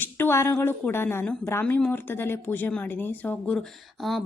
ಇಷ್ಟು ವಾರಗಳು ಕೂಡ ನಾನು ಬ್ರಾಹ್ಮಿ ಮುಹೂರ್ತದಲ್ಲೇ ಪೂಜೆ ಮಾಡಿನಿ. ಸೊ ಗುರು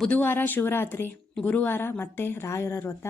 ಬುಧವಾರ, ಶಿವರಾತ್ರಿ, ಗುರುವಾರ ಮತ್ತು ರಾಯರ ವ್ರತ.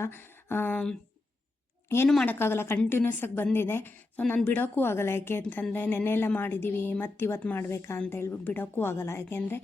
ಏನು ಮಾಡೋಕ್ಕಾಗಲ್ಲ ಕಂಟಿನ್ಯೂಸ್ ಆಗಿ ಬಂದಿದೆ. ಸೊ ನಾನು ಬಿಡೋಕ್ಕೂ ಆಗಲ್ಲ, ಯಾಕೆ ಅಂತಂದರೆ ನೆನ್ನೆ ಎಲ್ಲ ಮಾಡಿದ್ದೀವಿ ಮತ್ತು ಇವತ್ತು ಮಾಡಬೇಕಾ ಅಂತ ಹೇಳ್ಬಿಟ್ಟು ಬಿಡೋಕ್ಕೂ ಆಗಲ್ಲ. ಯಾಕೆಂದರೆ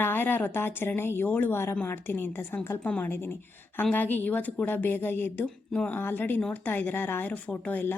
ರಾಯರ ವ್ರತಾಚರಣೆ ಏಳು ವಾರ ಮಾಡ್ತೀನಿ ಅಂತ ಸಂಕಲ್ಪ ಮಾಡಿದ್ದೀನಿ ಹಾಗಾಗಿ ಇವತ್ತು ಕೂಡ ಬೇಗ ಎದ್ದು ನೋ ಆಲ್ರೆಡಿ ನೋಡ್ತಾ ಇದ್ದೀರಾ, ರಾಯರ ಫೋಟೋ ಎಲ್ಲ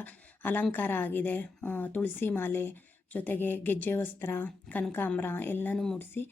ಅಲಂಕಾರ ಆಗಿದೆ ತುಳಸಿ ಮಾಲೆ ಜೊತೆಗೆ ಗೆಜ್ಜೆ ವಸ್ತ್ರ, ಕನಕಾಂಬ್ರ ಎಲ್ಲನೂ ಮುಡಿಸಿ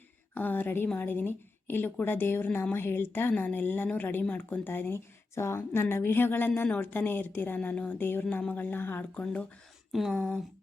ರೆಡಿ ಮಾಡಿದ್ದೀನಿ ಇಲ್ಲೂ ಕೂಡ ದೇವ್ರ ನಾಮ ಹೇಳ್ತಾ ನಾನು ಎಲ್ಲನೂ ರೆಡಿ ಮಾಡ್ಕೊತಾ ಇದ್ದೀನಿ ಸೊ ನನ್ನ ವಿಡಿಯೋಗಳನ್ನು ನೋಡ್ತಾನೆ ಇರ್ತೀರ ನಾನು? ದೇವ್ರ ನಾಮಗಳನ್ನ ಹಾಡಿಕೊಂಡು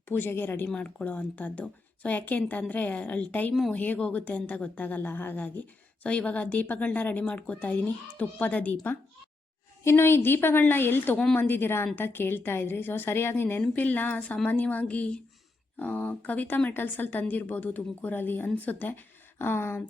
ಪೂಜೆಗೆ ರೆಡಿ ಮಾಡ್ಕೊಳ್ಳೋ ಅಂಥದ್ದು. ಸೊ ಯಾಕೆ ಅಂತಂದರೆ, ಅಲ್ಲಿ ಟೈಮು ಹೇಗೆ ಹೋಗುತ್ತೆ ಅಂತ ಗೊತ್ತಾಗಲ್ಲ ಹಾಗಾಗಿ. ಸೊ ಇವಾಗ ದೀಪಗಳನ್ನ ರೆಡಿ ಮಾಡ್ಕೋತಾ ಇದ್ದೀನಿ ತುಪ್ಪದ ದೀಪ. ಇನ್ನು ಈ ದೀಪಗಳನ್ನ ಎಲ್ಲಿ ತೊಗೊಂಬಂದಿದ್ದೀರಾ ಅಂತ ಕೇಳ್ತಾ ಇದ್ರಿ. ಸೊ ಸರಿಯಾಗಿ ನೆನಪಿಲ್ಲ, ಸಾಮಾನ್ಯವಾಗಿ. ಕವಿತಾ ಮೆಟಲ್ಸಲ್ಲಿ ತಂದಿರ್ಬೋದು ತುಮಕೂರಲ್ಲಿ ಅನಿಸುತ್ತೆ.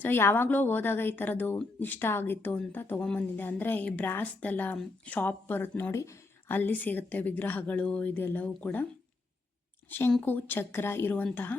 ಸೊ ಯಾವಾಗಲೂ ಹೋದಾಗ ಈ ಥರದ್ದು ಇಷ್ಟ ಆಗಿತ್ತು ಅಂತ ತೊಗೊಂಬಂದಿದ್ದೆ. ಅಂದರೆ ಈ ಬ್ರಾಸ್ದೆಲ್ಲ ಶಾಪ್ ಬರುತ್ತೆ ನೋಡಿ, ಅಲ್ಲಿ ಸಿಗುತ್ತೆ ವಿಗ್ರಹಗಳು ಇದೆಲ್ಲವೂ ಕೂಡ. ಶಂಕು, ಚಕ್ರ ಇರುವಂತಹ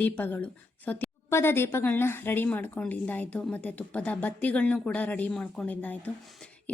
ದೀಪಗಳು. ಸೊ ತುಪ್ಪದ ದೀಪಗಳನ್ನ ರೆಡಿ ಮಾಡ್ಕೊಂಡಿದ್ದಾಯಿತು. ಮತ್ತು ತುಪ್ಪದ ಬತ್ತಿಗಳನ್ನೂ ಕೂಡ ರೆಡಿ ಮಾಡ್ಕೊಂಡಿದ್ದಾಯಿತು.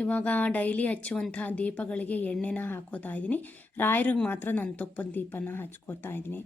ಇವಾಗ ಡೈಲಿ ಹಚ್ಚುವಂತಹ ದೀಪಗಳಿಗೆ ಎಣ್ಣೆನ ಹಾಕೋತಾ ಇದ್ದೀನಿ. ರಾಯರಿಗೆ ಮಾತ್ರ ನಾನು ತುಪ್ಪದ ದೀಪನ ಹಚ್ಕೋತಾ ಇದ್ದೀನಿ.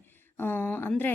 ಅಂದರೆ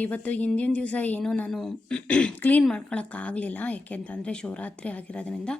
ಇವತ್ತು ಹಿಂದಿನ ದಿವಸ ಏನು ನಾನು ಕ್ಲೀನ್ ಮಾಡ್ಕೊಳಕ್ಕಾಗಲಿಲ್ಲ. ಯಾಕೆಂತಂದರೆ ಶಿವರಾತ್ರಿ ಆಗಿರೋದ್ರಿಂದ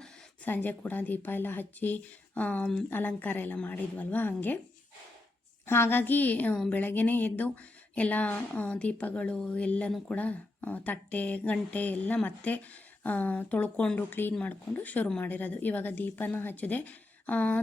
ಸಂಜೆ ಕೂಡ ದೀಪ ಎಲ್ಲ ಹಚ್ಚಿ ಅಲಂಕಾರ ಎಲ್ಲ ಮಾಡಿದ್ವಲ್ವ ಹಾಗೆ. ಹಾಗಾಗಿ ಬೆಳಗ್ಗೆನೇ ಎದ್ದು ಎಲ್ಲ ದೀಪಗಳು ಎಲ್ಲನೂ ಕೂಡ ತಟ್ಟೆ, ಗಂಟೆ ಎಲ್ಲ ಮತ್ತೆ ತೊಳ್ಕೊಂಡು ಕ್ಲೀನ್ ಮಾಡಿಕೊಂಡು ಶುರು ಮಾಡಿರೋದು. ಇವಾಗ ದೀಪನ ಹಚ್ಚಿದೆ.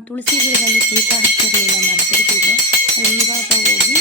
ತುಳಸಿ ಗಿಡದಲ್ಲಿ ದೀಪ ಹಚ್ಚಿರಲಿಲ್ಲ ಮರ್ತಿರ್ತಿದ್ದೆ ಇವಾಗ ಹೋಗಿ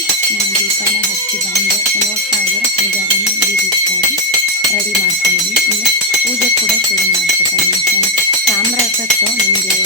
ದೀಪನ ಹಚ್ಚಿ ಬಂದೆ ನೋಡ್ತಾ ಇದ್ದೀರ ಪೂಜಾರನ್ನು ಈ ರೀತಿಯಾಗಿ ರೆಡಿ ಮಾಡ್ಕೊಂಡಿದ್ದೀನಿ. ಇನ್ನು ಪೂಜೆ ಕೂಡ ಶುರು ಮಾಡ್ಕೊತಾ ಇದ್ದೀನಿ ಎಫೆಕ್ಟು ನಿಮಗೆ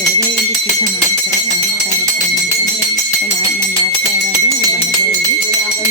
ಎಡಗೈಯಲ್ಲಿ ಪೂಜೆ ಮಾಡ್ತಾರೆ ಮಾಡ್ತಾ ಇರುತ್ತೆ ಅಂತಂದರೆ ನಾನು ಮಾಡ್ತಾ ಇರೋದು ಬಲಗೈಯಲ್ಲಿ. ಇವತ್ತು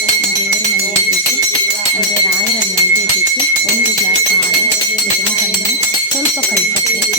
ಕೂಡ ದೇವರ ನೈವೇದ್ಯಕ್ಕೆ ಅಂದರೆ ರಾಯರ ನೈವೇದ್ಯಕ್ಕೆ ಒಂದು ಗ್ಲಾಸ್ ಹಾಲು ಬದನೆಕಾಯಿನ ಸ್ವಲ್ಪ ಕಲಿಸಕ್ಕೆ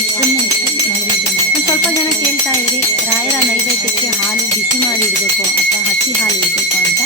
ಜನ ಕೇಳ್ತಾ ಇದ್ರಿ, ರಾಯರ ನೈವೇದ್ಯಕ್ಕೆ ಹಾಲು ಬಿಸಿ ಮಾಡಿ ಇಡಬೇಕು ಅಥವಾ ಹಸಿ ಹಾಲು ಇಡಬೇಕು ಅಂತ.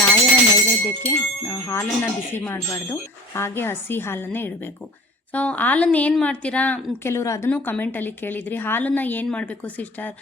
ರಾಯರ ನೈವೇದ್ಯಕ್ಕೆ ಹಾಲನ್ನು ಬಿಸಿ ಮಾಡಬಾರ್ದು, ಹಾಗೆ ಹಸಿ ಹಾಲನ್ನೇ ಇಡಬೇಕು. ಸೊ ಹಾಲನ್ನು ಏನು ಮಾಡ್ತೀರಾ? ಕೆಲವರು ಅದನ್ನು ಕಮೆಂಟಲ್ಲಿ ಕೇಳಿದ್ರಿ. ಹಾಲನ್ನು ಏನು ಮಾಡಬೇಕು ಸಿಸ್ಟರ್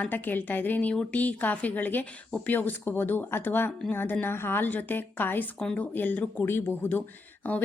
ಅಂತ ಕೇಳ್ತಾ ಇದ್ರಿ. ನೀವು ಟೀ, ಕಾಫಿಗಳಿಗೆ ಉಪಯೋಗಿಸ್ಕೋಬೋದು ಅಥವಾ ಅದನ್ನು ಹಾಲು ಜೊತೆ ಕಾಯಿಸ್ಕೊಂಡು ಎಲ್ಲರೂ ಕುಡಿಬಹುದು.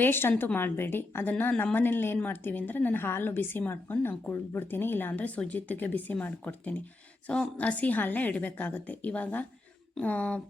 ವೇಸ್ಟ್ ಅಂತೂ ಮಾಡಬೇಡಿ. ಅದನ್ನು ನಮ್ಮನೇಲಿ ಏನು ಮಾಡ್ತೀವಿ ಅಂದರೆ ನಾನು ಹಾಲು ಬಿಸಿ ಮಾಡ್ಕೊಂಡು ನಾನು ಕುಡಿದ್ಬಿಡ್ತೀನಿ, ಇಲ್ಲಾಂದರೆ ಸುಜಿತ್ತಿಗೆ ಬಿಸಿ ಮಾಡಿಕೊಡ್ತೀನಿ. ಸೊ ಹಸಿ ಹಾಲನ್ನೇ ಇಡಬೇಕಾಗುತ್ತೆ. ಇವಾಗ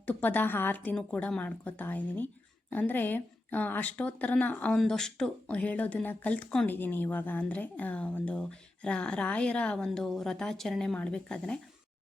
ತುಪ್ಪದ ಆರತಿನೂ ಕೂಡ ಮಾಡ್ಕೋತಾ ಇದ್ದೀನಿ ಅಂದರೆ ಅಷ್ಟೋತ್ತರನ ಒಂದಷ್ಟು ಹೇಳೋದನ್ನು ಕಲ್ತ್ಕೊಂಡಿದ್ದೀನಿ ಇವಾಗ. ಅಂದರೆ ಒಂದು ರಾಯರ ಒಂದು ವ್ರತಾಚರಣೆ ಮಾಡಬೇಕಾದ್ರೆ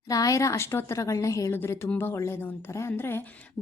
ರಾಯರ ಅಷ್ಟೋತ್ತರಗಳನ್ನ ಹೇಳಿದ್ರೆ ತುಂಬ ಒಳ್ಳೆಯದು ಅಂತಾರೆ. ಅಂದರೆ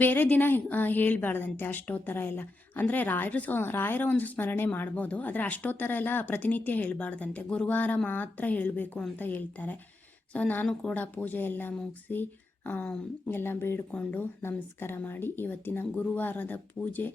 ಬೇರೆ ದಿನ ಹೇಳಬಾರ್ದಂತೆ ಅಷ್ಟೋತ್ತರ ಎಲ್ಲ. ಅಂದರೆ ರಾಯರ ರಾಯರ ಒಂದು ಸ್ಮರಣೆ ಮಾಡ್ಬೋದು, ಆದರೆ ಅಷ್ಟೋತ್ತರ ಎಲ್ಲ ಪ್ರತಿನಿತ್ಯ ಹೇಳಬಾರ್ದಂತೆ. ಗುರುವಾರ ಮಾತ್ರ ಹೇಳಬೇಕು ಅಂತ ಹೇಳ್ತಾರೆ. ಸೊ ನಾನು ಕೂಡ ಪೂಜೆ ಎಲ್ಲ ಮುಗಿಸಿ ಎಲ್ಲ ಬೇಡಿಕೊಂಡು ನಮಸ್ಕಾರ ಮಾಡಿ ಇವತ್ತಿನ ಗುರುವಾರದ ಪೂಜೆ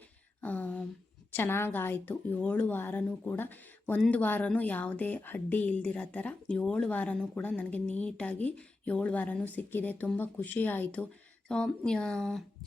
ಚೆನ್ನಾಗಾಯಿತು. ಏಳು ವಾರನೂ ಕೂಡ, ಒಂದು ವಾರನೂ ಯಾವುದೇ ಅಡ್ಡಿ ಇಲ್ದಿರೋ ಥರ ಏಳು ವಾರನೂ ಕೂಡ ನನಗೆ ನೀಟಾಗಿ ಏಳು ವಾರನೂ ಸಿಕ್ಕಿದೆ. ತುಂಬ ಖುಷಿ ಆಯಿತು ಸೊ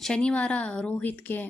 ಶನಿವಾರ ರೋಹಿತ್ಗೆ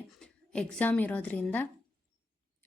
ಎಕ್ಸಾಮ್ ಇರೋದ್ರಿಂದ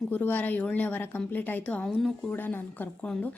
ಗುರುವಾರ ಏಳನೇ ವಾರ ಕಂಪ್ಲೀಟ್ ಆಯಿತು. ಅವನು ಕೂಡ ನಾನು ಕರ್ಕೊಂಡು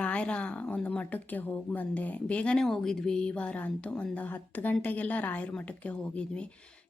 ರಾಯರ ಒಂದು ಮಠಕ್ಕೆ ಹೋಗಿ ಬಂದೆ. ಬೇಗನೆ ಹೋಗಿದ್ವಿ ಈ ವಾರ ಅಂತೂ. ಒಂದು ಹತ್ತು ಗಂಟೆಗೆಲ್ಲ ರಾಯರ ಮಠಕ್ಕೆ ಹೋಗಿದ್ವಿ.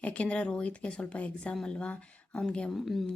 ಯಾಕೆಂದರೆ ರೋಹಿತ್ಗೆ ಸ್ವಲ್ಪ ಎಕ್ಸಾಮ್ ಅಲ್ವಾ? ಅವನಿಗೆ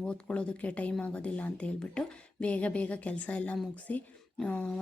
ಓದ್ಕೊಳ್ಳೋದಕ್ಕೆ ಟೈಮ್ ಆಗೋದಿಲ್ಲ ಅಂತ ಹೇಳ್ಬಿಟ್ಟು ಬೇಗ ಬೇಗ ಕೆಲಸ ಎಲ್ಲ ಮುಗಿಸಿ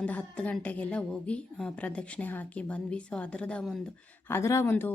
ಒಂದು ಹತ್ತು ಗಂಟೆಗೆಲ್ಲ ಹೋಗಿ ಪ್ರದಕ್ಷಿಣೆ ಹಾಕಿ ಬಂದ್ವಿ. ಸೊ ಅದರದ ಒಂದು, ಅದರ ಒಂದು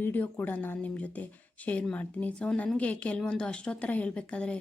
ವಿಡಿಯೋ ಕೂಡ ನಾನು ನಿಮ್ಮ ಜೊತೆ ಶೇರ್ ಮಾಡ್ತೀನಿ. ಸೊ ನನಗೆ ಕೆಲವೊಂದು ಅಷ್ಟೋತ್ತರ ಹೇಳಬೇಕಾದ್ರೆ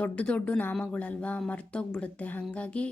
ದೊಡ್ಡ ದೊಡ್ಡ ನಾಮಗಳಲ್ವಾ, ಮರ್ತೋಗ್ಬಿಡುತ್ತೆ. ಹಾಗಾಗಿ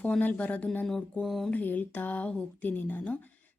ಫೋನಲ್ಲಿ ಬರೋದನ್ನ ನೋಡ್ಕೊಂಡು ಹೇಳ್ತಾ ಹೋಗ್ತೀನಿ ನಾನು.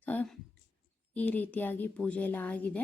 ಸೊ ಈ ರೀತಿಯಾಗಿ ಪೂಜೆ ಎಲ್ಲ ಆಗಿದೆ.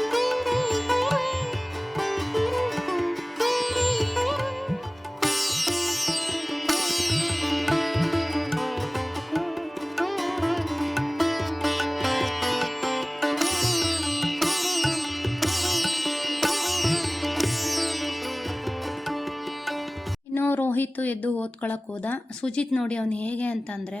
ರೋಹಿತ್ ಎದ್ದು ಓದ್ಕೊಳಕ್ಕೆ ಹೋದ. ಸುಜಿತ್ ನೋಡಿ ಅವನು ಹೇಗೆ ಅಂತಂದರೆ,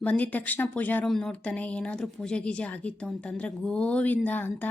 ಬಂದಿದ ತಕ್ಷಣ ಪೂಜಾ ರೂಮ್ ನೋಡ್ತಾನೆ, ಏನಾದರೂ ಪೂಜೆ ಗೀಜೆ ಆಗಿತ್ತು ಅಂತಂದರೆ ಗೋವಿಂದ ಅಂತ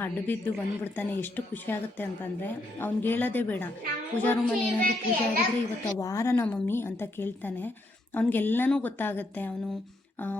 ಹಡ್ಡು ಬಿದ್ದು ಬಂದ್ಬಿಡ್ತಾನೆ, ಎಷ್ಟು ಖುಷಿ ಆಗುತ್ತೆ ಅಂತಂದರೆ ಅವ್ನಿಗೆ ಹೇಳೋದೇ ಬೇಡ. ಪೂಜಾ ರೂಮಲ್ಲಿ ಏನಾದರೂ ಪೂಜೆ ಆಗಿದ್ರೆ ಇವತ್ತು ವಾರನ ಮಮ್ಮಿ ಅಂತ ಕೇಳ್ತಾನೆ. ಅವ್ನಿಗೆಲ್ಲನೂ ಗೊತ್ತಾಗುತ್ತೆ ಅವನು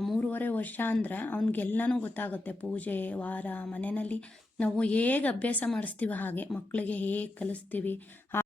ಮೂರುವರೆ ವರ್ಷ ಅಂದರೆ ಅವ್ನಿಗೆಲ್ಲನೂ ಗೊತ್ತಾಗುತ್ತೆ ಪೂಜೆ, ವಾರ, ಮನೆಯಲ್ಲಿ. ನಾವು ಹೇಗೆ ಅಭ್ಯಾಸ ಮಾಡಿಸ್ತೀವಿ ಹಾಗೆ ಮಕ್ಕಳಿಗೆ ಹೇಗೆ ಕಲಿಸ್ತೀವಿ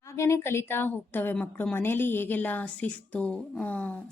ಹಾಗೇ ಕಲಿತಾ ಹೋಗ್ತವೆ ಮಕ್ಕಳು ಮನೇಲಿ ಹೇಗೆಲ್ಲ ಶಿಸ್ತು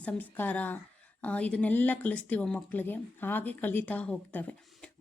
ಸಂಸ್ಕಾರ ಇದನ್ನೆಲ್ಲ ಕಲಿಸ್ತೀವೋ ಮಕ್ಕಳಿಗೆ ಹಾಗೆ ಕಲಿತಾ ಹೋಗ್ತವೆ.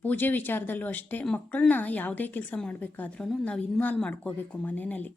ಪೂಜೆ ವಿಚಾರದಲ್ಲೂ ಅಷ್ಟೇ ಮಕ್ಕಳನ್ನ ಯಾವುದೇ ಕೆಲಸ ಮಾಡಬೇಕಾದ್ರೂ ನಾವು ಇನ್ವಾಲ್ವ್ ಮಾಡ್ಕೋಬೇಕು ಮನೆಯಲ್ಲಿ.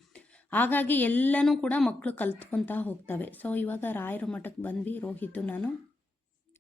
ಹಾಗಾಗಿ ಎಲ್ಲನೂ ಕೂಡ ಮಕ್ಕಳು ಕಲ್ತ್ಕೊತಾ ಹೋಗ್ತವೆ. ಸೊ ಇವಾಗ ರಾಯರ ಮಠಕ್ಕೆ ಬಂದ್ವಿ. ರೋಹಿತು ನಾನು.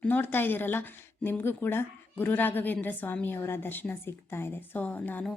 ನೋಡ್ತಾ ಇದ್ದೀರಲ್ಲ, ನಿಮಗೂ ಕೂಡ ಗುರು ರಾಘವೇಂದ್ರ ಸ್ವಾಮಿಯವರ ದರ್ಶನ ಸಿಗ್ತಾ ಇದೆ. ಸೊ ನಾನು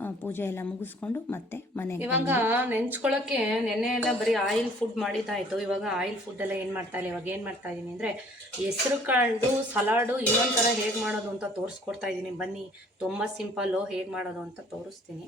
ಪೂಜೆ ಎಲ್ಲ ಮುಗಿಸ್ಕೊಂಡು ಮತ್ತೆ ಮನೆಗೆ ಇವಾಗ ನೆಂಚ್ಕೊಳ್ಳೋಕೆ ನೆನ್ನೆ ಎಲ್ಲ ಬರೀ ಆಯಿಲ್ ಫುಡ್ ಮಾಡಿದ್ದಾಯ್ತು ಇವಾಗ ಆಯಿಲ್ ಫುಡ್ ಎಲ್ಲ ಏನು ಮಾಡ್ತಾ ಇಲ್ಲ. ಇವಾಗ ಏನು ಮಾಡ್ತಾ ಇದ್ದೀನಿ ಅಂದರೆ ಹೆಸರು ಕಾಳು ಸಲಾಡು ಇನ್ನೊಂದು ಥರ ಹೇಗೆ ಮಾಡೋದು ಅಂತ ತೋರಿಸ್ಕೊಡ್ತಾ ಇದ್ದೀನಿ ಬನ್ನಿ ತುಂಬ ಸಿಂಪಲ್ಲು ಹೇಗೆ ಮಾಡೋದು ಅಂತ ತೋರಿಸ್ತೀನಿ.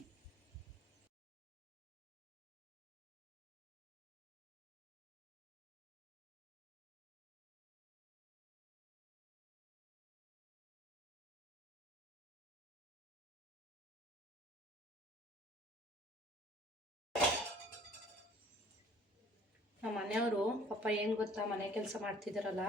ಮನೆಯವರು, ಪಾಪ ಏನು ಗೊತ್ತಾ ಮನೆ ಕೆಲಸ ಮಾಡ್ತಿದ್ದಾರಲ್ಲ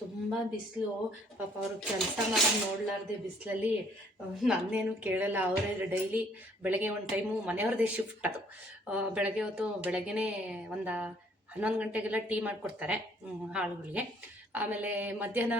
ತುಂಬ ಬಿಸಿಲು. ಪಾಪ ಅವರು ಕೆಲಸ ಮಾಡೋದು ನೋಡಲಾರ್ದೆ ಬಿಸಿಲಲ್ಲಿ. ನನ್ನೇನು ಕೇಳಲ್ಲ, ಅವರೇ ಡೈಲಿ ಬೆಳಗ್ಗೆ ಒಂದು ಟೈಮು ಮನೆಯವ್ರದ್ದೇ ಶಿಫ್ಟ್ ಅದು. ಬೆಳಗ್ಗೆ ಹೊತ್ತು ಬೆಳಗ್ಗೆನೇ ಒಂದು ಹನ್ನೊಂದು ಗಂಟೆಗೆಲ್ಲ ಟೀ ಮಾಡಿಕೊಡ್ತಾರೆ ಆಳುಗಳಿಗೆ. ಆಮೇಲೆ ಮಧ್ಯಾಹ್ನ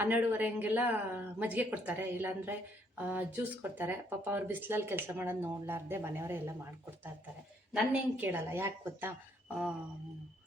ಹನ್ನೆರಡುವರೆ ಹಂಗೆಲ್ಲ ಮಜ್ಜಿಗೆ ಕೊಡ್ತಾರೆ, ಇಲ್ಲಾಂದರೆ ಜ್ಯೂಸ್ ಕೊಡ್ತಾರೆ. ಪಾಪ ಅವ್ರು ಬಿಸಿಲಲ್ಲಿ ಕೆಲಸ ಮಾಡೋದು ನೋಡಲಾರ್ದೆ ಮನೆಯವರೇ ಎಲ್ಲ ಮಾಡಿಕೊಡ್ತಾ ಇರ್ತಾರೆ. ನನ್ನ ಹೆಂಗೆ ಕೇಳಲ್ಲ, ಯಾಕೆ ಗೊತ್ತಾ?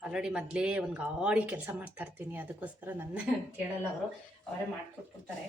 ಆಲ್ರೆಡಿ ಮೊದಲೇ ಒಂದು ಗಾಡಿ ಕೆಲಸ ಮಾಡ್ತಾ ಇರ್ತೀನಿ, ಅದಕ್ಕೋಸ್ಕರ ನನ್ನ ಕೇಳಲ್ಲ ಅವರು. ಅವರೇ ಮಾಡಿಕೊಟ್ಬಿಡ್ತಾರೆ.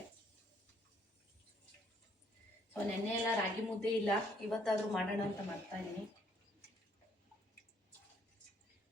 ಸೊ ನೆನ್ನೆ ಎಲ್ಲ ರಾಗಿ ಮುದ್ದೆ ಇಲ್ಲ, ಇವತ್ತಾದರೂ ಮಾಡೋಣ ಅಂತ ಮಾಡ್ತಾ ಇದ್ದೀನಿ.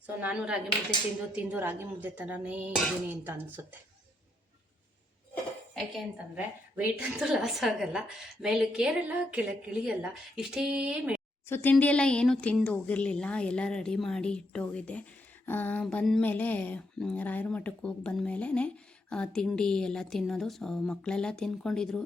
ಸೊ ನಾನು ರಾಗಿ ಮುದ್ದೆ ತಿಂದು ತಿಂದು ರಾಗಿ ಮುದ್ದೆ ಥರನೇ ಇದ್ದೀನಿ ಅಂತ ಅನಿಸುತ್ತೆ. ಯಾಕೆ ಅಂತಂದರೆ ವೆಯ್ಟ್ ಅಂತೂ ಲಾಸ್ ಆಗಲ್ಲ, ಮೇಲೆ ಕೇರಲ್ಲ ಕೆಳ ಇಳಿಯಲ್ಲ ಇಷ್ಟೇ ಸೊ ತಿಂಡಿ ಎಲ್ಲ ಏನೂ ತಿಂದು ಹೋಗಿರಲಿಲ್ಲ. ಎಲ್ಲ ರೆಡಿ ಮಾಡಿ ಇಟ್ಟೋಗಿದ್ದೆ. ಬಂದಮೇಲೆ ರಾಯರ ಮಠಕ್ಕೆ ಹೋಗಿ ಬಂದಮೇಲೆ ತಿಂಡಿ ಎಲ್ಲ ತಿನ್ನೋದು. ಸೊ ಮಕ್ಕಳೆಲ್ಲ ತಿನ್ಕೊಂಡಿದ್ರು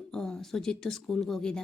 ಸುಜಿತ್ತು ಸ್ಕೂಲ್ಗೆ ಹೋಗಿದ್ದ.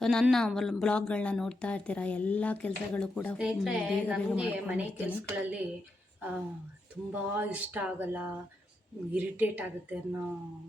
ಸೊ ನನ್ನ ಬ್ಲಾಗ್ಗಳನ್ನ ನೋಡ್ತಾ ಇರ್ತೀರಾ? ಎಲ್ಲ ಕೆಲಸಗಳು ಕೂಡ ಮನೆ ಕೆಲಸಗಳಲ್ಲಿ ತುಂಬ ಇಷ್ಟ ಆಗಲ್ಲ. ಇರಿಟೇಟ್ ಆಗುತ್ತೆ ಅನ್ನೋ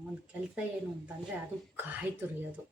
ಒಂದು ಕೆಲಸ ಏನು ಅಂತಂದರೆ ಅದು ಕಾಯಿ ತುರಿಯೋದು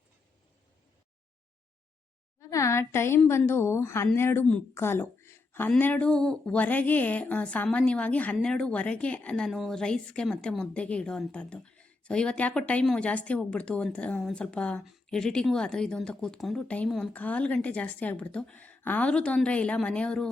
ಇವಾಗ ಟೈಮ್ ಬಂದು ಹನ್ನೆರಡು ಮುಕ್ಕಾಲು. ಹನ್ನೆರಡುವರೆಗೆ ವರೆಗೆ ಸಾಮಾನ್ಯವಾಗಿ ಹನ್ನೆರಡುವರೆಗೆ ನಾನು ರೈಸ್ಗೆ ಮತ್ತು ಮುದ್ದೆಗೆ ಇಡೋ ಅಂಥದ್ದು ಸೊ ಇವತ್ತು ಯಾಕೋ ಟೈಮು ಜಾಸ್ತಿ ಹೋಗ್ಬಿಡ್ತು ಅಂತ ಒಂದು ಸ್ವಲ್ಪ ಎಡಿಟಿಂಗು ಅದು ಇದು ಅಂತ ಕೂತ್ಕೊಂಡು ಟೈಮು ಒಂದು ಕಾಲು ಗಂಟೆ ಜಾಸ್ತಿ ಆಗಿಬಿಡ್ತು. ಆದರೂ ತೊಂದರೆ ಇಲ್ಲ, ಮನೆಯವರು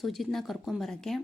ಸುಜಿತ್ನ ಕರ್ಕೊಂಬರೋಕ್ಕೆ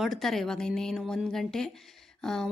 ಓಡ್ತಾರೆ ಇವಾಗ ಇನ್ನೇನು ಒಂದು ಗಂಟೆ.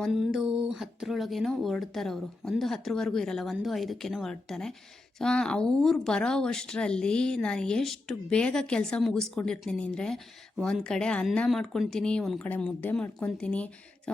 ಒಂದು ಹತ್ತರೊಳಗೇನೋ ಹೊರಡ್ತಾರೆ ಅವರು. ಒಂದು ಹತ್ತರವರೆಗೂ ಇರಲ್ಲ, ಒಂದು ಐದಕ್ಕೇನೋ ಹೊರಡ್ತಾರೆ. ಸೊ ಅವ್ರು ಬರೋವಷ್ಟರಲ್ಲಿ ನಾನು ಎಷ್ಟು ಬೇಗ ಕೆಲಸ ಮುಗಿಸ್ಕೊಂಡಿರ್ತೀನಿ ಅಂದರೆ, ಒಂದು ಕಡೆ ಅನ್ನ ಮಾಡ್ಕೊತೀನಿ, ಒಂದು ಕಡೆ ಮುದ್ದೆ ಮಾಡ್ಕೊತೀನಿ. ಸೊ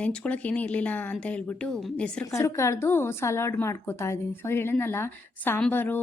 ನೆಂಚ್ಕೊಳಕ್ಕೆ ಏನೂ ಇರಲಿಲ್ಲ ಅಂತ ಹೇಳ್ಬಿಟ್ಟು ಹೆಸರು ಹೆಸ್ರು ಕರೆದು ಸಲಾಡ್ ಮಾಡ್ಕೋತಾ ಇದ್ದೀನಿ. ಸೊ ಹೇಳಿದ್ನಲ್ಲ ಸಾಂಬಾರು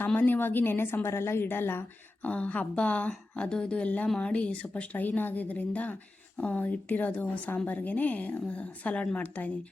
ಸಾಮಾನ್ಯವಾಗಿ ನೆನೆ ಸಾಂಬಾರೆಲ್ಲ ಇಡಲ್ಲ. ಹಬ್ಬ, ಅದು ಇದು ಎಲ್ಲ ಮಾಡಿ ಸ್ವಲ್ಪ ಸ್ಟ್ರೈನ್ ಆಗಿದ್ದರಿಂದ ಇಟ್ಟಿರೋದು ಸಾಂಬಾರ್ಗೆ ಸಲಾಡ್ ಮಾಡ್ತಾಯಿದ್ದೀನಿ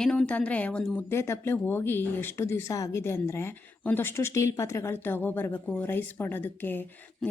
ಏನು ಅಂತಂದರೆ ಒಂದು ಮುದ್ದೆ ತಪ್ಪಲೆ ಹೋಗಿ ಎಷ್ಟು ದಿವಸ ಆಗಿದೆ ಅಂದರೆ ಒಂದಷ್ಟು ಸ್ಟೀಲ್ ಪಾತ್ರೆಗಳು ತಗೊಬರ್ಬೇಕು, ರೈಸ್ ಮಾಡೋದಕ್ಕೆ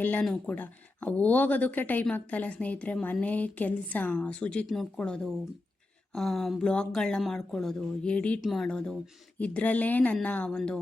ಎಲ್ಲನೂ ಕೂಡ. ಹೋಗೋದಕ್ಕೆ ಟೈಮ್ ಆಗ್ತಾಯಿಲ್ಲ ಸ್ನೇಹಿತರೆ, ಮನೆ ಕೆಲಸ, ಸುಜಿತ್ ನೋಡ್ಕೊಳ್ಳೋದು ಬ್ಲಾಗ್ಗಳನ್ನ ಮಾಡ್ಕೊಳ್ಳೋದು, ಎಡಿಟ್ ಮಾಡೋದು, ಇದರಲ್ಲೇ ನನ್ನ ಒಂದು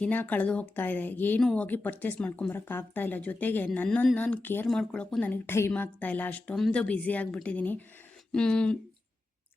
ದಿನ ಕಳೆದು ಹೋಗ್ತಾ ಇದೆ. ಏನೂ ಹೋಗಿ ಪರ್ಚೇಸ್ ಮಾಡ್ಕೊಂಬರೋಕ್ಕಾಗ್ತಾ ಇಲ್ಲ. ಜೊತೆಗೆ ನನ್ನನ್ನು ನಾನು ಕೇರ್ ಮಾಡ್ಕೊಳ್ಳೋಕ್ಕೂ ನನಗೆ ಟೈಮ್ ಆಗ್ತಾ ಇಲ್ಲ. ಅಷ್ಟೊಂದು ಬ್ಯುಸಿ ಆಗಿಬಿಟ್ಟಿದ್ದೀನಿ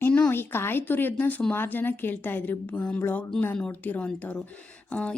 ಇನ್ನು ಈ ಕಾಯಿ ತುರಿಯೋದನ್ನ ಸುಮಾರು ಜನ ಕೇಳ್ತಾ ಇದ್ರಿ ಬ್ಲಾಗ್ನ ನೋಡ್ತಿರೋ ಅಂಥವ್ರು.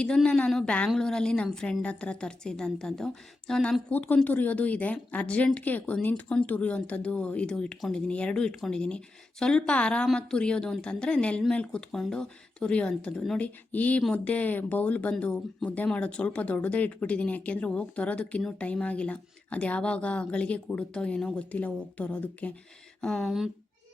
ಇದನ್ನು ನಾನು ಬ್ಯಾಂಗ್ಳೂರಲ್ಲಿ ನಮ್ಮ ಫ್ರೆಂಡ್ ಹತ್ರ ತರಿಸಿದಂಥದ್ದು. ಸೊ ನಾನು ಕೂತ್ಕೊಂಡು ತುರಿಯೋದು ಇದೆ. ಅರ್ಜೆಂಟ್ಗೆ ನಿಂತ್ಕೊಂಡು ತುರಿಯೋವಂಥದ್ದು ಇದು ಇಟ್ಕೊಂಡಿದ್ದೀನಿ ಎರಡೂ ಇಟ್ಕೊಂಡಿದ್ದೀನಿ ಸ್ವಲ್ಪ ಆರಾಮಾಗಿ ತುರಿಯೋದು ಅಂತಂದರೆ ನೆಲ ಮೇಲೆ ಕೂತ್ಕೊಂಡು ತುರಿಯೋ ಅಂಥದ್ದು ನೋಡಿ, ಈ ಮುದ್ದೆ ಬೌಲ್ ಬಂದು ಮುದ್ದೆ ಮಾಡೋದು ಸ್ವಲ್ಪ ದೊಡ್ಡದೇ ಇಟ್ಬಿಟ್ಟಿದ್ದೀನಿ ಯಾಕೆಂದರೆ ಹೋಗಿ ತರೋದಕ್ಕೆ ಇನ್ನೂ ಟೈಮ್ ಆಗಿಲ್ಲ. ಅದು ಯಾವಾಗ ಗಳಿಗೆ ಕೂಡುತ್ತೋ ಏನೋ ಗೊತ್ತಿಲ್ಲ ಹೋಗಿ ತರೋದಕ್ಕೆ.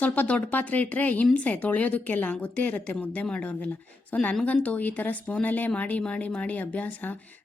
ಸ್ವಲ್ಪ ದೊಡ್ಡ ಪಾತ್ರೆ ಇಟ್ಟರೆ ಹಿಂಸೆ, ತೊಳೆಯೋದಕ್ಕೆಲ್ಲ ಗೊತ್ತೇ ಇರುತ್ತೆ ಮುದ್ದೆ ಮಾಡೋರಿಗೆಲ್ಲ. ಸೊ ನನಗಂತೂ ಈ ಥರ ಸ್ಪೂನಲ್ಲೇ ಮಾಡಿ ಮಾಡಿ ಮಾಡಿ ಅಭ್ಯಾಸ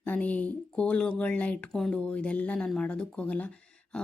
ನಾನು ಈ ಕೋಲುಗಳನ್ನ ಇಟ್ಕೊಂಡು ಇದೆಲ್ಲ ನಾನು ಮಾಡೋದಕ್ಕೆ ಹೋಗಲ್ಲ.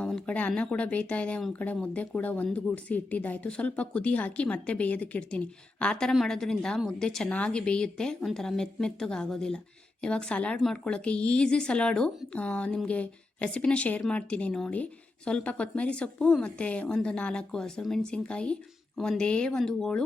ಒಂದು ಕಡೆ ಅನ್ನ ಕೂಡ ಬೇಯ್ತಾ ಇದೆ, ಒಂದು ಕಡೆ ಮುದ್ದೆ ಕೂಡ ಒಂದು ಗುಡಿಸಿ ಇಟ್ಟಿದ್ದಾಯಿತು. ಸ್ವಲ್ಪ ಕುದಿ ಹಾಕಿ ಮತ್ತೆ ಬೇಯೋದಕ್ಕೆ ಇಡ್ತೀನಿ. ಆ ಥರ ಮಾಡೋದ್ರಿಂದ ಮುದ್ದೆ ಚೆನ್ನಾಗಿ ಬೇಯುತ್ತೆ, ಒಂಥರ ಮೆತ್ತ ಮೆತ್ತಗೆ ಆಗೋದಿಲ್ಲ. ಇವಾಗ ಸಲಾಡ್ ಮಾಡ್ಕೊಳ್ಳೋಕ್ಕೆ ಈಸಿ ಸಲಾಡು ನಿಮಗೆ ರೆಸಿಪಿನ ಶೇರ್ ಮಾಡ್ತೀನಿ ನೋಡಿ. ಸ್ವಲ್ಪ ಕೊತ್ತಂಬರಿ ಸೊಪ್ಪು ಮತ್ತು ಒಂದು ನಾಲ್ಕು ಹಸಿರು ಮೆಣಸಿನ್ಕಾಯಿ, ಒಂದೇ ಒಂದು ಹೋಳು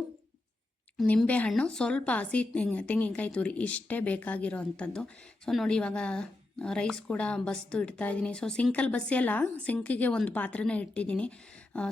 ನಿಂಬೆಹಣ್ಣು, ಸ್ವಲ್ಪ ಹಸಿ ತೆಂಗಿ, ತೆಂಗಿನಕಾಯಿ ತುರಿ ಇಷ್ಟೇ ಬೇಕಾಗಿರೋ ಅಂಥದ್ದು ಸೊ ನೋಡಿ ಇವಾಗ ರೈಸ್ ಕೂಡ ಬಸ್ತು ಇಡ್ತಾ ಇದ್ದೀನಿ. ಸೊ ಸಿಂಕಲ್ಲಿ ಬಸ್ಸಿ ಅಲ್ಲ ಸಿಂಕಿಗೆ ಒಂದು ಪಾತ್ರೆನೇ ಇಟ್ಟಿದ್ದೀನಿ.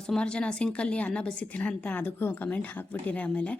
ಸುಮಾರು ಜನ ಸಿಂಕಲ್ಲಿ ಅನ್ನ ಬಸಿತೀರ ಅಂತ ಅದಕ್ಕೂ ಕಮೆಂಟ್ ಹಾಕ್ಬಿಟ್ಟಿರಿ ಆಮೇಲೆ.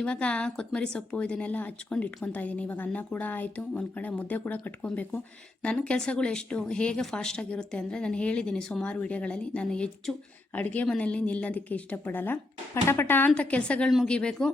ಇವಾಗ ಕೊತ್ತಂಬರಿ ಸೊಪ್ಪು ಇದನ್ನೆಲ್ಲ ಹಚ್ಕೊಂಡು ಇಟ್ಕೊತಾ ಇದ್ದೀನಿ. ಇವಾಗ ಅನ್ನ ಕೂಡ ಆಯಿತು, ಒಂದು ಕಡೆ ಮುದ್ದೆ ಕೂಡ ಕಟ್ಕೊಬೇಕು. ನನ್ನ ಕೆಲಸಗಳು ಎಷ್ಟು, ಹೇಗೆ ಫಾಸ್ಟಾಗಿರುತ್ತೆ ಅಂದರೆ ನಾನು ಹೇಳಿದ್ದೀನಿ ಸುಮಾರು ವಿಡಿಯೋಗಳಲ್ಲಿ, ನಾನು ಹೆಚ್ಚು ಅಡುಗೆ ಮನೆಯಲ್ಲಿ ನಿಲ್ಲೋದಕ್ಕೆ ಇಷ್ಟಪಡಲ್ಲ. ಪಟ ಪಟ ಅಂತ ಕೆಲಸಗಳು ಮುಗಿಬೇಕು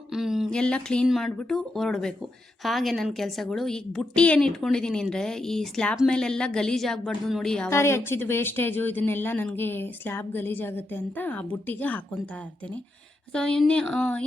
ಎಲ್ಲ ಕ್ಲೀನ್ ಮಾಡಿಬಿಟ್ಟು ಹೊರಡಬೇಕು. ಹಾಗೆ ನನ್ನ ಕೆಲಸಗಳು, ಈಗ ಬುಟ್ಟಿ ಏನು ಇಟ್ಕೊಂಡಿದ್ದೀನಿ ಅಂದರೆ, ಈ ಸ್ಲ್ಯಾಬ್ ಮೇಲೆಲ್ಲ ಗಲೀಜಾಗಬಾರ್ದು ನೋಡಿ ಯಾವ ಹಚ್ಚಿದ ವೇಸ್ಟೇಜು ಇದನ್ನೆಲ್ಲ ನನಗೆ ಸ್ಲ್ಯಾಬ್ ಗಲೀಜಾಗುತ್ತೆ ಅಂತ ಆ ಬುಟ್ಟಿಗೆ ಹಾಕ್ಕೊತಾ ಇರ್ತೀನಿ. ಸೊ ಇನ್ನೇ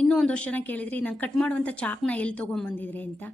ಇನ್ನೂ ಒಂದು ವರ್ಷ ಜನ ಕೇಳಿದ್ರಿ, ನಂಗೆ ಕಟ್ ಮಾಡುವಂಥ ಚಾಕ್ನ ಎಲ್ಲಿ ತೊಗೊಂಬಂದಿದ್ರಿ ಅಂತ.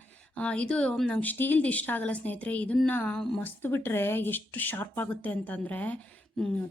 ಇದು ನಂಗೆ ಸ್ಟೀಲ್ದು ಇಷ್ಟ ಆಗಲ್ಲ ಸ್ನೇಹಿತರೆ. ಇದನ್ನು ಮಸ್ತ್ ಬಿಟ್ಟರೆ ಎಷ್ಟು ಶಾರ್ಪ್ ಆಗುತ್ತೆ ಅಂತಂದರೆ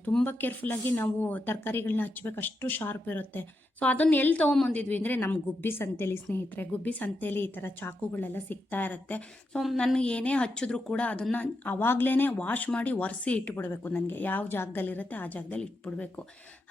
ತುಂಬ ಕೇರ್ಫುಲ್ಲಾಗಿ ನಾವು ತರಕಾರಿಗಳನ್ನ ಹಚ್ಬೇಕಷ್ಟು ಶಾರ್ಪ್ ಇರುತ್ತೆ. ಸೊ ಅದನ್ನು ಎಲ್ಲಿ ತೊಗೊಂಬಂದಿದ್ವಿ ಅಂದರೆ ನಮ್ಮ ಗುಬ್ಬಿ ಸಂತೆಲಿ ಸ್ನೇಹಿತರೆ, ಗುಬ್ಬಿ ಸಂತೆಲಿ ಈ ಥರ ಚಾಕುಗಳೆಲ್ಲ ಸಿಗ್ತಾ ಇರುತ್ತೆ. ಸೊ ನಾನು ಏನೇ ಹಚ್ಚಿದ್ರೂ ಕೂಡ ಅದನ್ನು ಅವಾಗಲೇ ವಾಶ್ ಮಾಡಿ ಒರೆಸಿ ಇಟ್ಬಿಡಬೇಕು ನನಗೆ. ಯಾವ ಜಾಗದಲ್ಲಿರುತ್ತೆ ಆ ಜಾಗದಲ್ಲಿ ಇಟ್ಬಿಡ್ಬೇಕು.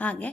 ಹಾಗೆ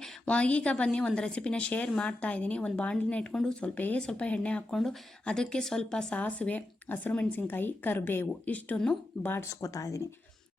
ಈಗ ಬನ್ನಿ ಒಂದು ರೆಸಿಪಿನ ಶೇರ್ ಮಾಡ್ತಾ ಇದ್ದೀನಿ. ಒಂದು ಬಾಂಡ್ಲಿನ ಇಟ್ಕೊಂಡು ಸ್ವಲ್ಪೇ ಸ್ವಲ್ಪ ಎಣ್ಣೆ ಹಾಕ್ಕೊಂಡು ಅದಕ್ಕೆ ಸ್ವಲ್ಪ ಸಾಸಿವೆ, ಹಸಿರು ಮೆಣಸಿನ್ಕಾಯಿ, ಕರಿಬೇವು ಇಷ್ಟನ್ನು ಬಾಡಿಸ್ಕೊತಾ ಇದ್ದೀನಿ.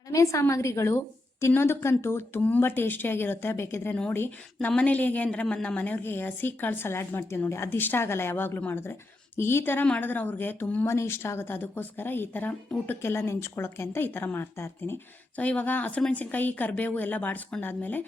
ಕಡಿಮೆ ಸಾಮಗ್ರಿಗಳು ತಿನ್ನೋದಕ್ಕಂತೂ ತುಂಬ ಟೇಸ್ಟಿಯಾಗಿರುತ್ತೆ. ಬೇಕಿದ್ರೆ ನೋಡಿ. ನಮ್ಮನೇಲಿ ಹೇಗೆ ಅಂದರೆ ನಮ್ಮ ಮನೆಯವ್ರಿಗೆ ಹಸಿ ಕಾಳು ಸಲಾಡ್ ಮಾಡ್ತೀವಿ ನೋಡಿ. ಅದು ಇಷ್ಟ ಆಗಲ್ಲ ಯಾವಾಗಲೂ ಮಾಡಿದ್ರೆ. ಈ ಥರ ಮಾಡಿದ್ರೆ ಅವ್ರಿಗೆ ತುಂಬಾ ಇಷ್ಟ ಆಗುತ್ತೆ. ಅದಕ್ಕೋಸ್ಕರ ಈ ಥರ ಊಟಕ್ಕೆಲ್ಲ ನೆಂಚ್ಕೊಳ್ಳೋಕ್ಕೆ ಅಂತ ಈ ಥರ ಮಾಡ್ತಾ ಇರ್ತೀನಿ. ಸೊ ಇವಾಗ ಹಸಿರು ಮೆಣಸಿನ್ಕಾಯಿ, ಕರಿಬೇವು ಎಲ್ಲ ಬಾಡಿಸ್ಕೊಂಡಾದ್ಮೇಲೆ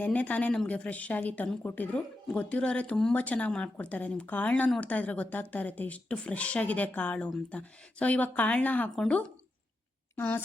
ನೆನ್ನೆ ತಾನೇ ನಮಗೆ ಫ್ರೆಶ್ ಆಗಿ ತಂದು ಕೊಟ್ಟಿದ್ರು ಗೊತ್ತಿರೋರೆ ತುಂಬ ಚೆನ್ನಾಗಿ ಮಾಡ್ಕೊಡ್ತಾರೆ. ನಿಮ್ಮ ಕಾಳನ್ನ ನೋಡ್ತಾ ಇದ್ರೆ ಗೊತ್ತಾಗ್ತಾ ಇರುತ್ತೆ ಎಷ್ಟು ಫ್ರೆಶ್ ಆಗಿದೆ ಕಾಳು ಅಂತ. ಸೊ ಇವಾಗ ಕಾಳನ್ನ ಹಾಕ್ಕೊಂಡು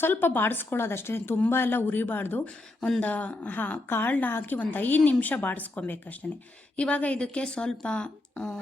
ಸ್ವಲ್ಪ ಬಾಡಿಸ್ಕೊಳ್ಳೋದಷ್ಟೇ. ತುಂಬ ಎಲ್ಲ ಉರಿಬಾರ್ದು. ಒಂದು, ಹಾ ಕಾಳನ್ನ ಹಾಕಿ ಒಂದು ಐದು ನಿಮಿಷ ಬಾಡಿಸ್ಕೊಬೇಕಷ್ಟೇ ಇವಾಗ ಇದಕ್ಕೆ ಸ್ವಲ್ಪ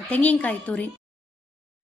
ತೆಂಗಿನಕಾಯಿ ತುರಿ.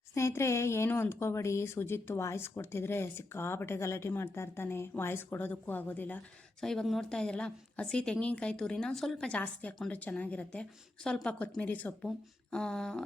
ಸ್ನೇಹಿತರೆ, ಏನು ಅಂದ್ಕೋಬೇಡಿ. ಸುಜಿತ್ ವಾಯ್ಸ್ ಕೊಡ್ತಿದ್ರೆ ಸಿಕ್ಕಾಪಟ್ಟೆ ಗಲಾಟೆ ಮಾಡ್ತಾ ಇರ್ತಾನೆ. ವಾಯ್ಸ್ ಕೊಡೋದಕ್ಕೂ ಆಗೋದಿಲ್ಲ. ಸೊ ಇವಾಗ ನೋಡ್ತಾ ಇದ್ದೀರಲ್ಲ ಹಸಿ ತೆಂಗಿನಕಾಯಿ ತುರಿನ ಸ್ವಲ್ಪ ಜಾಸ್ತಿ ಹಾಕ್ಕೊಂಡ್ರೆ ಚೆನ್ನಾಗಿರುತ್ತೆ. ಸ್ವಲ್ಪ ಕೊತ್ತಂಬರಿ ಸೊಪ್ಪು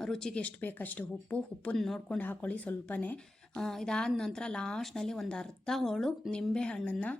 ರುಚಿಗೆ ಎಷ್ಟು ಬೇಕಷ್ಟು ಉಪ್ಪು. ಉಪ್ಪನ್ನು ನೋಡ್ಕೊಂಡು ಹಾಕೊಳ್ಳಿ ಸ್ವಲ್ಪನೇ. ಇದಾದ ನಂತರ ಲಾಸ್ಟ್ನಲ್ಲಿ ಒಂದು ಅರ್ಧ ಹೋಳು ನಿಂಬೆ ಹಣ್ಣನ್ನು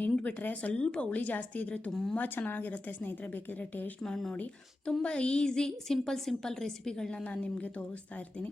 ಹಿಂಡ್ಬಿಟ್ರೆ ಸ್ವಲ್ಪ ಹುಳಿ ಜಾಸ್ತಿ ಇದ್ದರೆ ತುಂಬ ಚೆನ್ನಾಗಿರುತ್ತೆ ಸ್ನೇಹಿತರೆ, ಬೇಕಿದ್ರೆ ಟೇಸ್ಟ್ ಮಾಡಿ ನೋಡಿ. ತುಂಬ ಈಸಿ ಸಿಂಪಲ್ ಸಿಂಪಲ್ ರೆಸಿಪಿಗಳನ್ನ ನಾನು ನಿಮಗೆ ತೋರಿಸ್ತಾ ಇರ್ತೀನಿ.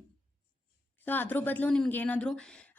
ಸೊ ಅದ್ರ ಬದಲು ನಿಮ್ಗೆ ಏನಾದರೂ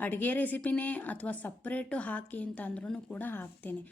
ಅಡುಗೆ ರೆಸಿಪಿನೇ ಅಥವಾ ಸಪ್ರೇಟು ಹಾಕಿ ಅಂತ ಅಂದ್ರೂ ಕೂಡ ಹಾಕ್ತೀನಿ.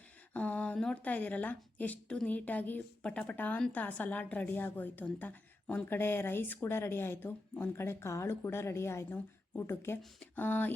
ನೋಡ್ತಾ ಇದ್ದೀರಲ್ಲ, ಎಷ್ಟು ನೀಟಾಗಿ ಪಟ ಪಟ ಅಂತ ಸಲಾಡ್ ರೆಡಿ ಆಗೋಯ್ತು ಅಂತ. ಒಂದು ಕಡೆ ರೈಸ್ ಕೂಡ ರೆಡಿ ಆಯಿತು, ಒಂದು ಕಡೆ ಕಾಳು ಕೂಡ ರೆಡಿ ಆಯಿತು. ಊಟಕ್ಕೆ.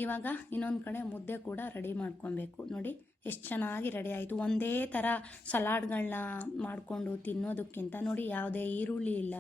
ಇವಾಗ ಇನ್ನೊಂದು ಕಡೆ ಮುದ್ದೆ ಕೂಡ ರೆಡಿ ಮಾಡ್ಕೊಬೇಕು. ನೋಡಿ, ಎಷ್ಟು ಚೆನ್ನಾಗಿ ರೆಡಿ ಆಯಿತು. ಒಂದೇ ಥರ ಸಲಾಡ್ಗಳನ್ನ ಮಾಡಿಕೊಂಡು ತಿನ್ನೋದಕ್ಕಿಂತ ನೋಡಿ, ಯಾವುದೇ ಈರುಳ್ಳಿ ಇಲ್ಲ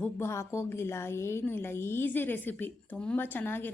ರುಬ್ಬು ಹಾಕೋಗಿಲ್ಲ, ಏನೂ ಇಲ್ಲ. Easy recipe. ತುಂಬ ಚೆನ್ನಾಗಿ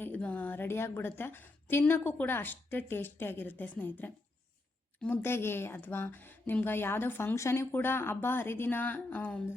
ರೆಡಿ ಆಗಿಬಿಡುತ್ತೆ. ತಿನ್ನೋಕ್ಕೂ ಕೂಡ ಅಷ್ಟೇ ಟೇಸ್ಟಿಯಾಗಿರುತ್ತೆ ಸ್ನೇಹಿತರೆ. ಮುದ್ದೆಗೆ ಅಥವಾ ನಿಮ್ಗೆ ಯಾವುದೋ ಫಂಕ್ಷನಿಗೆ ಕೂಡ ಹಬ್ಬ ಹರಿದಿನ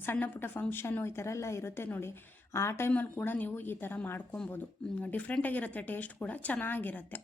ಸಣ್ಣ ಪುಟ್ಟ ಫಂಕ್ಷನು ಈ ಥರ ಎಲ್ಲ ಇರುತ್ತೆ ನೋಡಿ. ಆ ಟೈಮಲ್ಲಿ ಕೂಡ ನೀವು ಈ ಥರ ಮಾಡ್ಕೊಬೋದು. ಡಿಫ್ರೆಂಟಾಗಿರುತ್ತೆ ಟೇಸ್ಟ್ ಕೂಡ ಚೆನ್ನಾಗಿರುತ್ತೆ.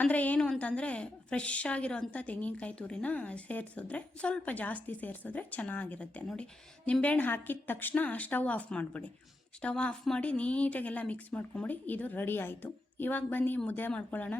ಅಂದರೆ ಏನು ಅಂತಂದರೆ ಫ್ರೆಶ್ ಆಗಿರೋಂಥ ತೆಂಗಿನಕಾಯಿ ತುರಿನ ಸೇರಿಸಿದ್ರೆ ಸ್ವಲ್ಪ ಜಾಸ್ತಿ ಸೇರಿಸಿದ್ರೆ ಚೆನ್ನಾಗಿರುತ್ತೆ. ನೋಡಿ, ನಿಂಬೆಹಣ್ಣು ಹಾಕಿದ ತಕ್ಷಣ ಸ್ಟವ್ ಆಫ್ ಮಾಡಿಬಿಡಿ. ಸ್ಟವ್ ಆಫ್ ಮಾಡಿ ನೀಟಾಗೆಲ್ಲ ಮಿಕ್ಸ್ ಮಾಡ್ಕೊಂಬಿಡಿ, ಇದು ರೆಡಿ ಆಯಿತು. ಇವಾಗ ಬನ್ನಿ, ಮುದ್ದೆ ಮಾಡ್ಕೊಳ್ಳೋಣ.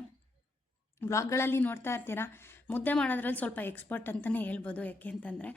ಬ್ಲಾಗ್ಗಳಲ್ಲಿ ನೋಡ್ತಾ ಇರ್ತೀರಾ? ಮುದ್ದೆ ಮಾಡೋದ್ರಲ್ಲಿ ಸ್ವಲ್ಪ ಎಕ್ಸ್ಪರ್ಟ್ ಅಂತಲೇ ಹೇಳ್ಬೋದು. ಯಾಕೆ ಅಂತಂದರೆ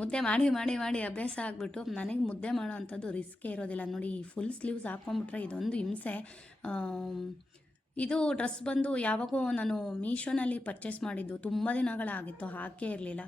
ಮುದ್ದೆ ಮಾಡಿ ಮಾಡಿ ಮಾಡಿ ಅಭ್ಯಾಸ ಆಗಿಬಿಟ್ಟು ನನಗೆ ಮುದ್ದೆ ಮಾಡೋ ಅಂಥದ್ದು ರಿಸ್ಕೇ ಇರೋದಿಲ್ಲ. ನೋಡಿ, ಈ ಫುಲ್ ಸ್ಲೀವ್ಸ್ ಹಾಕ್ಕೊಂಬಿಟ್ರೆ ಇದೊಂದು ಹಿಂಸೆ. ಇದು ಡ್ರೆಸ್ ಬಂದು ಯಾವಾಗೋ ನಾನು ಮೀಶೋನಲ್ಲಿ ಪರ್ಚೇಸ್ ಮಾಡಿದ್ದು ತುಂಬ ದಿನಗಳಾಗಿತ್ತು ಹಾಕೇ ಇರಲಿಲ್ಲ.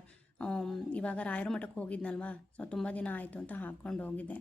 ಇವಾಗ ರಾಯರ ಮಠಕ್ಕೆ ಹೋಗಿದ್ನಲ್ವಾ? ಸೊ ತುಂಬ ದಿನ ಆಯಿತು ಅಂತ ಹಾಕ್ಕೊಂಡು ಹೋಗಿದ್ದೆ.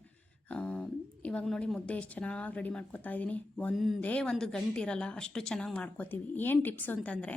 ಇವಾಗ ನೋಡಿ ಮುದ್ದೆ ಎಷ್ಟು ಚೆನ್ನಾಗಿ ರೆಡಿ ಮಾಡ್ಕೊತಾ ಇದ್ದೀನಿ ಒಂದೇ ಒಂದು ಗಂಟಿರಲ್ಲ ಅಷ್ಟು ಚೆನ್ನಾಗಿ ಮಾಡ್ಕೋತೀವಿ. ಏನು ಟಿಪ್ಸು ಅಂತಂದರೆ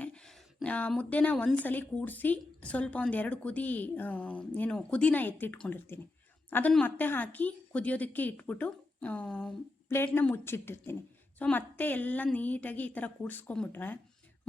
ಮುದ್ದೆನ ಒಂದ್ಸಲಿ ಕೂಡಿಸಿ ಸ್ವಲ್ಪ ಒಂದೆರಡು ಕುದಿ ಏನು ಕುದಿನ ಎತ್ತಿಟ್ಕೊಂಡಿರ್ತೀನಿ. ಅದನ್ನು ಮತ್ತೆ ಹಾಕಿ ಕುದಿಯೋದಕ್ಕೆ ಇಟ್ಬಿಟ್ಟು ಪ್ಲೇಟ್ನ ಮುಚ್ಚಿಟ್ಟಿರ್ತೀನಿ. ಸೊ ಮತ್ತೆ ಎಲ್ಲ ನೀಟಾಗಿ ಈ ಥರ ಕೂಡಿಸ್ಕೊಂಬಿಟ್ರೆ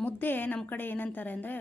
ಮುದ್ದೆ ನಮ್ಮ ಕಡೆ ಏನಂತಾರೆ ಅಂದರೆ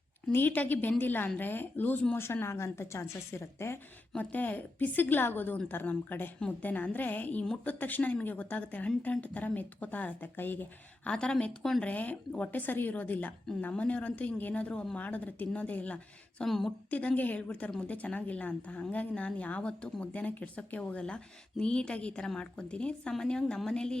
ನೀಟಾಗಿ ಬೆಂದಿಲ್ಲ ಅಂದರೆ ಲೂಸ್ ಮೋಷನ್ ಆಗೋಂಥ ಚಾನ್ಸಸ್ ಇರುತ್ತೆ. ಮತ್ತು ಪಿಸಿಗ್ಲಾಗೋದು ಅಂತಾರೆ ನಮ್ಮ ಕಡೆ ಮುದ್ದೆನ. ಅಂದರೆ ಈ ಮುಟ್ಟಿದ ತಕ್ಷಣ ನಿಮಗೆ ಗೊತ್ತಾಗುತ್ತೆ ಅಂಟು ಅಂಟು ಥರ ಮೆತ್ಕೋತಾ ಇರುತ್ತೆ ಕೈಗೆ. ಆ ಥರ ಮೆತ್ಕೊಂಡ್ರೆ ಹೊಟ್ಟೆ ಸರಿ ಇರೋದಿಲ್ಲ. ನಮ್ಮನೆಯವರಂತೂ ಹಿಂಗೇನಾದರೂ ಮಾಡಿದ್ರೆ ತಿನ್ನೋದೇ ಇಲ್ಲ. ಸೊ, ಮುಟ್ಟಿದಂಗೆ ಹೇಳ್ಬಿಡ್ತಾರೆ, ಮುದ್ದೆ ಚೆನ್ನಾಗಿಲ್ಲ ಅಂತ. ಹಾಗಾಗಿ ನಾನು ಯಾವತ್ತೂ ಮುದ್ದೆನ ಕೆಡ್ಸೋಕ್ಕೆ ಹೋಗಲ್ಲ. ನೀಟಾಗಿ ಈ ಥರ ಮಾಡ್ಕೊತೀನಿ. ಸಾಮಾನ್ಯವಾಗಿ ನಮ್ಮನೇಲಿ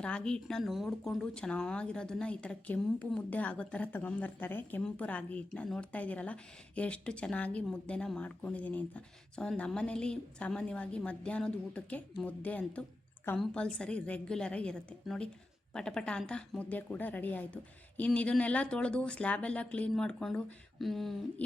ರಾಗಿ ಹಿಟ್ಟನ್ನ ನೋಡಿಕೊಂಡು ಚೆನ್ನಾಗಿರೋದನ್ನ ಈ ಥರ ಕೆಂಪು ಮುದ್ದೆ ಆಗೋ ಥರ ತೊಗೊಂಬರ್ತಾರೆ. ಕೆಂಪು ರಾಗಿ ಹಿಟ್ಟನ್ನ ನೋಡ್ತಾ ಇದ್ದೀರಲ್ಲ, ಎಷ್ಟು ಚೆನ್ನಾಗಿ ಮುದ್ದೆನ ಮಾಡ್ಕೊಂಡಿದ್ದೀನಿ ಅಂತ. ಸೊ ನಮ್ಮನೇಲಿ ಸಾಮಾನ್ಯವಾಗಿ ಮಧ್ಯಾಹ್ನದ ಊಟಕ್ಕೆ ಮುದ್ದೆ ಅಂತೂ ಕಂಪಲ್ಸರಿ ರೆಗ್ಯುಲರಾಗಿ ಇರುತ್ತೆ. ನೋಡಿ, ಪಟ ಪಟ ಅಂತ ಮುದ್ದೆ ಕೂಡ ರೆಡಿ ಆಯಿತು. ಇನ್ನು ಇದನ್ನೆಲ್ಲ ತೊಳೆದು ಸ್ಲ್ಯಾಬೆಲ್ಲ ಕ್ಲೀನ್ ಮಾಡಿಕೊಂಡು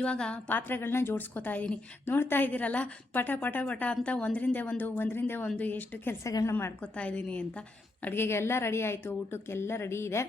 ಇವಾಗ ಪಾತ್ರೆಗಳನ್ನ ಜೋಡಿಸ್ಕೊತಾ ಇದ್ದೀನಿ ನೋಡ್ತಾ ಇದ್ದೀರಲ್ಲ, ಪಟ ಪಟ ಪಟ ಅಂತ ಒಂದರಿಂದ ಒಂದು ಒಂದರಿಂದ ಒಂದು ಎಷ್ಟು ಕೆಲಸಗಳನ್ನ ಮಾಡ್ಕೊತಾ ಇದ್ದೀನಿ ಅಂತ. ಅಡುಗೆಗೆಲ್ಲ ರೆಡಿ ಆಯಿತು, ಊಟಕ್ಕೆಲ್ಲ ರೆಡಿ ಇದೆ.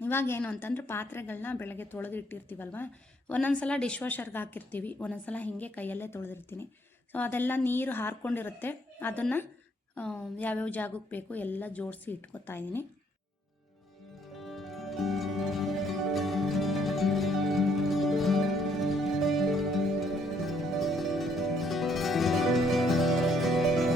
ಇವಾಗ ಏನು ಅಂತಂದ್ರೆ ಪಾತ್ರೆಗಳನ್ನ ಬೆಳಗ್ಗೆ ತೊಳೆದು ಇಟ್ಟಿರ್ತೀವಲ್ವ ಒಂದೊಂದು ಸಲ ಡಿಶ್ ವಾಷರ್ಗೆ ಹಾಕಿರ್ತೀವಿ. ಒಂದೊಂದು ಸಲ ಹೀಗೆ ಕೈಯಲ್ಲೇ ತೊಳೆದಿರ್ತೀನಿ. ಸೊ ಅದೆಲ್ಲ ನೀರು ಹಾರ್ಕೊಂಡಿರುತ್ತೆ. ಅದನ್ನು ಯಾವ್ಯಾವ ಜಾಗಕ್ಕೆ ಬೇಕು ಎಲ್ಲ ಜೋಡಿಸಿ ಇಟ್ಕೊತಾ ಇದ್ದೀನಿ.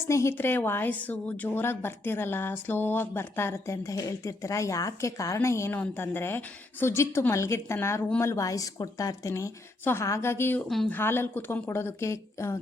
ಸ್ನೇಹಿತರೆ, ವಾಯ್ಸು ಜೋರಾಗಿ ಬರ್ತಿರಲ್ಲ ಸ್ಲೋ ಆಗಿ ಬರ್ತಾ ಇರುತ್ತೆ ಅಂತ ಹೇಳ್ತಿರ್ತೀರ? ಯಾಕೆ ಕಾರಣ ಏನು ಅಂತಂದರೆ, ಸುಜಿತ್ ಮಲಗಿರ್ತಾನ ರೂಮಲ್ಲಿ ವಾಯ್ಸ್ ಕೊಡ್ತಾ ಇರ್ತೀನಿ. ಸೊ ಹಾಗಾಗಿ ಹಾಲಲ್ಲಿ ಕೂತ್ಕೊಂಡು ಕೊಡೋದಕ್ಕೆ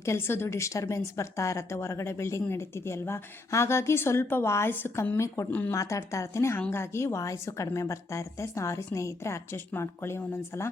ಕೆಲಸದ್ದು ಡಿಸ್ಟರ್ಬೆನ್ಸ್ ಬರ್ತಾ ಇರುತ್ತೆ. ಹೊರಗಡೆ ಬಿಲ್ಡಿಂಗ್ ನಡೀತಿದೆಯಲ್ವಾ? ಹಾಗಾಗಿ ಸ್ವಲ್ಪ ವಾಯ್ಸ್ ಕಮ್ಮಿ ಕೊಟ್ ಮಾತಾಡ್ತಾ ಇರ್ತೀನಿ. ಹಾಗಾಗಿ ವಾಯ್ಸು ಕಡಿಮೆ ಬರ್ತಾ ಇರುತ್ತೆ. ಸಾರಿ ಸ್ನೇಹಿತರೆ ಅಡ್ಜಸ್ಟ್ ಮಾಡ್ಕೊಳ್ಳಿ ಒಂದೊಂದ್ಸಲ.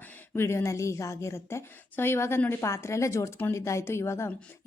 ವಿಡಿಯೋನಲ್ಲಿ ಹೀಗಾಗಿರುತ್ತೆ ಸೊ ಇವಾಗ ನೋಡಿ ಪಾತ್ರೆ ಎಲ್ಲ ಜೋಡಿಸ್ಕೊಂಡಿದ್ದಾಯಿತು. ಇವಾಗ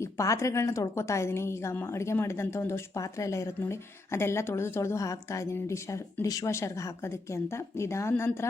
ಈಗ ಪಾತ್ರೆಗಳನ್ನ ತೊಳ್ಕೊತಾ ಇದ್ದೀನಿ. ಈಗ ಅಡುಗೆ ಮಾಡಿದಂಥ ಒಂದಷ್ಟು ಪಾತ್ರೆ ಎಲ್ಲ ಇರುತ್ತೆ ನೋಡಿ. ಅದೆಲ್ಲ ತೊಳೆದು ತೊಳೆದು ಹಾಕ್ತಾ ಇದ್ದೀನಿ. ಡಿಶ್ ಡಿಶ್ ವಾಷರ್ಗೆ ಹಾಕೋದಕ್ಕೆ ಅಂತ. ಇದಾದ ನಂತರ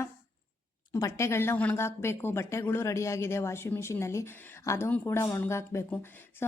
ಬಟ್ಟೆಗಳನ್ನ ಒಣಗಾಕಬೇಕು, ಬಟ್ಟೆಗಳು ರೆಡಿಯಾಗಿದೆ ವಾಷಿಂಗ್ ಮಿಷಿನಲ್ಲಿ ಅದನ್ನು ಕೂಡ ಒಣಗಾಕಬೇಕು. ಸೊ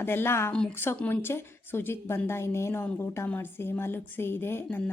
ಅದೆಲ್ಲ ಮುಗ್ಸೋಕೆ ಮುಂಚೆ ಸುಜಿತ್ ಬಂದ, ಇನ್ನೇನು ಅವ್ನಿಗೆ ಊಟ ಮಾಡಿಸಿ, ಮಲಗಿಸಿ, ಇದೇ ನನ್ನ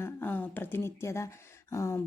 ಪ್ರತಿನಿತ್ಯದ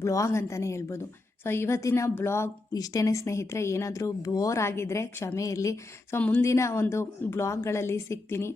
ಬ್ಲಾಗ್ ಅಂತಲೇ ಹೇಳ್ಬೋದು. ಸೊ ಇವತ್ತಿನ ಬ್ಲಾಗ್ ಇಷ್ಟೇ ಸ್ನೇಹಿತರೆ, ಏನಾದರೂ ಬೋರ್ ಆಗಿದ್ದರೆ ಕ್ಷಮೆ ಇರಲಿ. ಸೊ ಮುಂದಿನ ಒಂದು ಬ್ಲಾಗ್ಗಳಲ್ಲಿ ಸಿಗ್ತೀನಿ.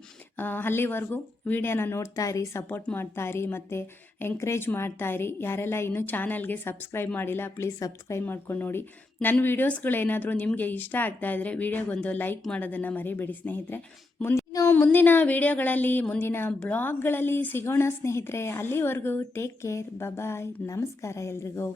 ಅಲ್ಲಿವರೆಗೂ ವಿಡಿಯೋನ ನೋಡ್ತಾ ಇರಿ ಸಪೋರ್ಟ್ ಮಾಡ್ತಾ ಇರಿ, ಮತ್ತು ಎಂಕರೇಜ್ ಮಾಡ್ತಾ ಇರಿ. ಯಾರೆಲ್ಲ ಇನ್ನೂ ಚಾನಲ್ಗೆ ಸಬ್ಸ್ಕ್ರೈಬ್ ಮಾಡಿಲ್ಲ ಪ್ಲೀಸ್ ಸಬ್ಸ್ಕ್ರೈಬ್ ಮಾಡ್ಕೊಂಡು ನೋಡಿ. ನನ್ನ ವೀಡಿಯೋಸ್ಗಳೇನಾದರೂ ನಿಮಗೆ ಇಷ್ಟ ಆಗ್ತಾ ಇದ್ದರೆ ವೀಡಿಯೋಗೊಂದು ಲೈಕ್ ಮಾಡೋದನ್ನು ಮರಿಬೇಡಿ ಸ್ನೇಹಿತರೆ. ಮುಂದಿನ ಮುಂದಿನ ವೀಡಿಯೋಗಳಲ್ಲಿ ಮುಂದಿನ ಬ್ಲಾಗ್ಗಳಲ್ಲಿ ಸಿಗೋಣ ಸ್ನೇಹಿತರೆ. ಅಲ್ಲಿವರೆಗೂ ಟೇಕ್ ಕೇರ್ ಬಾಯ್ ನಮಸ್ಕಾರ ಎಲ್ರಿಗೂ.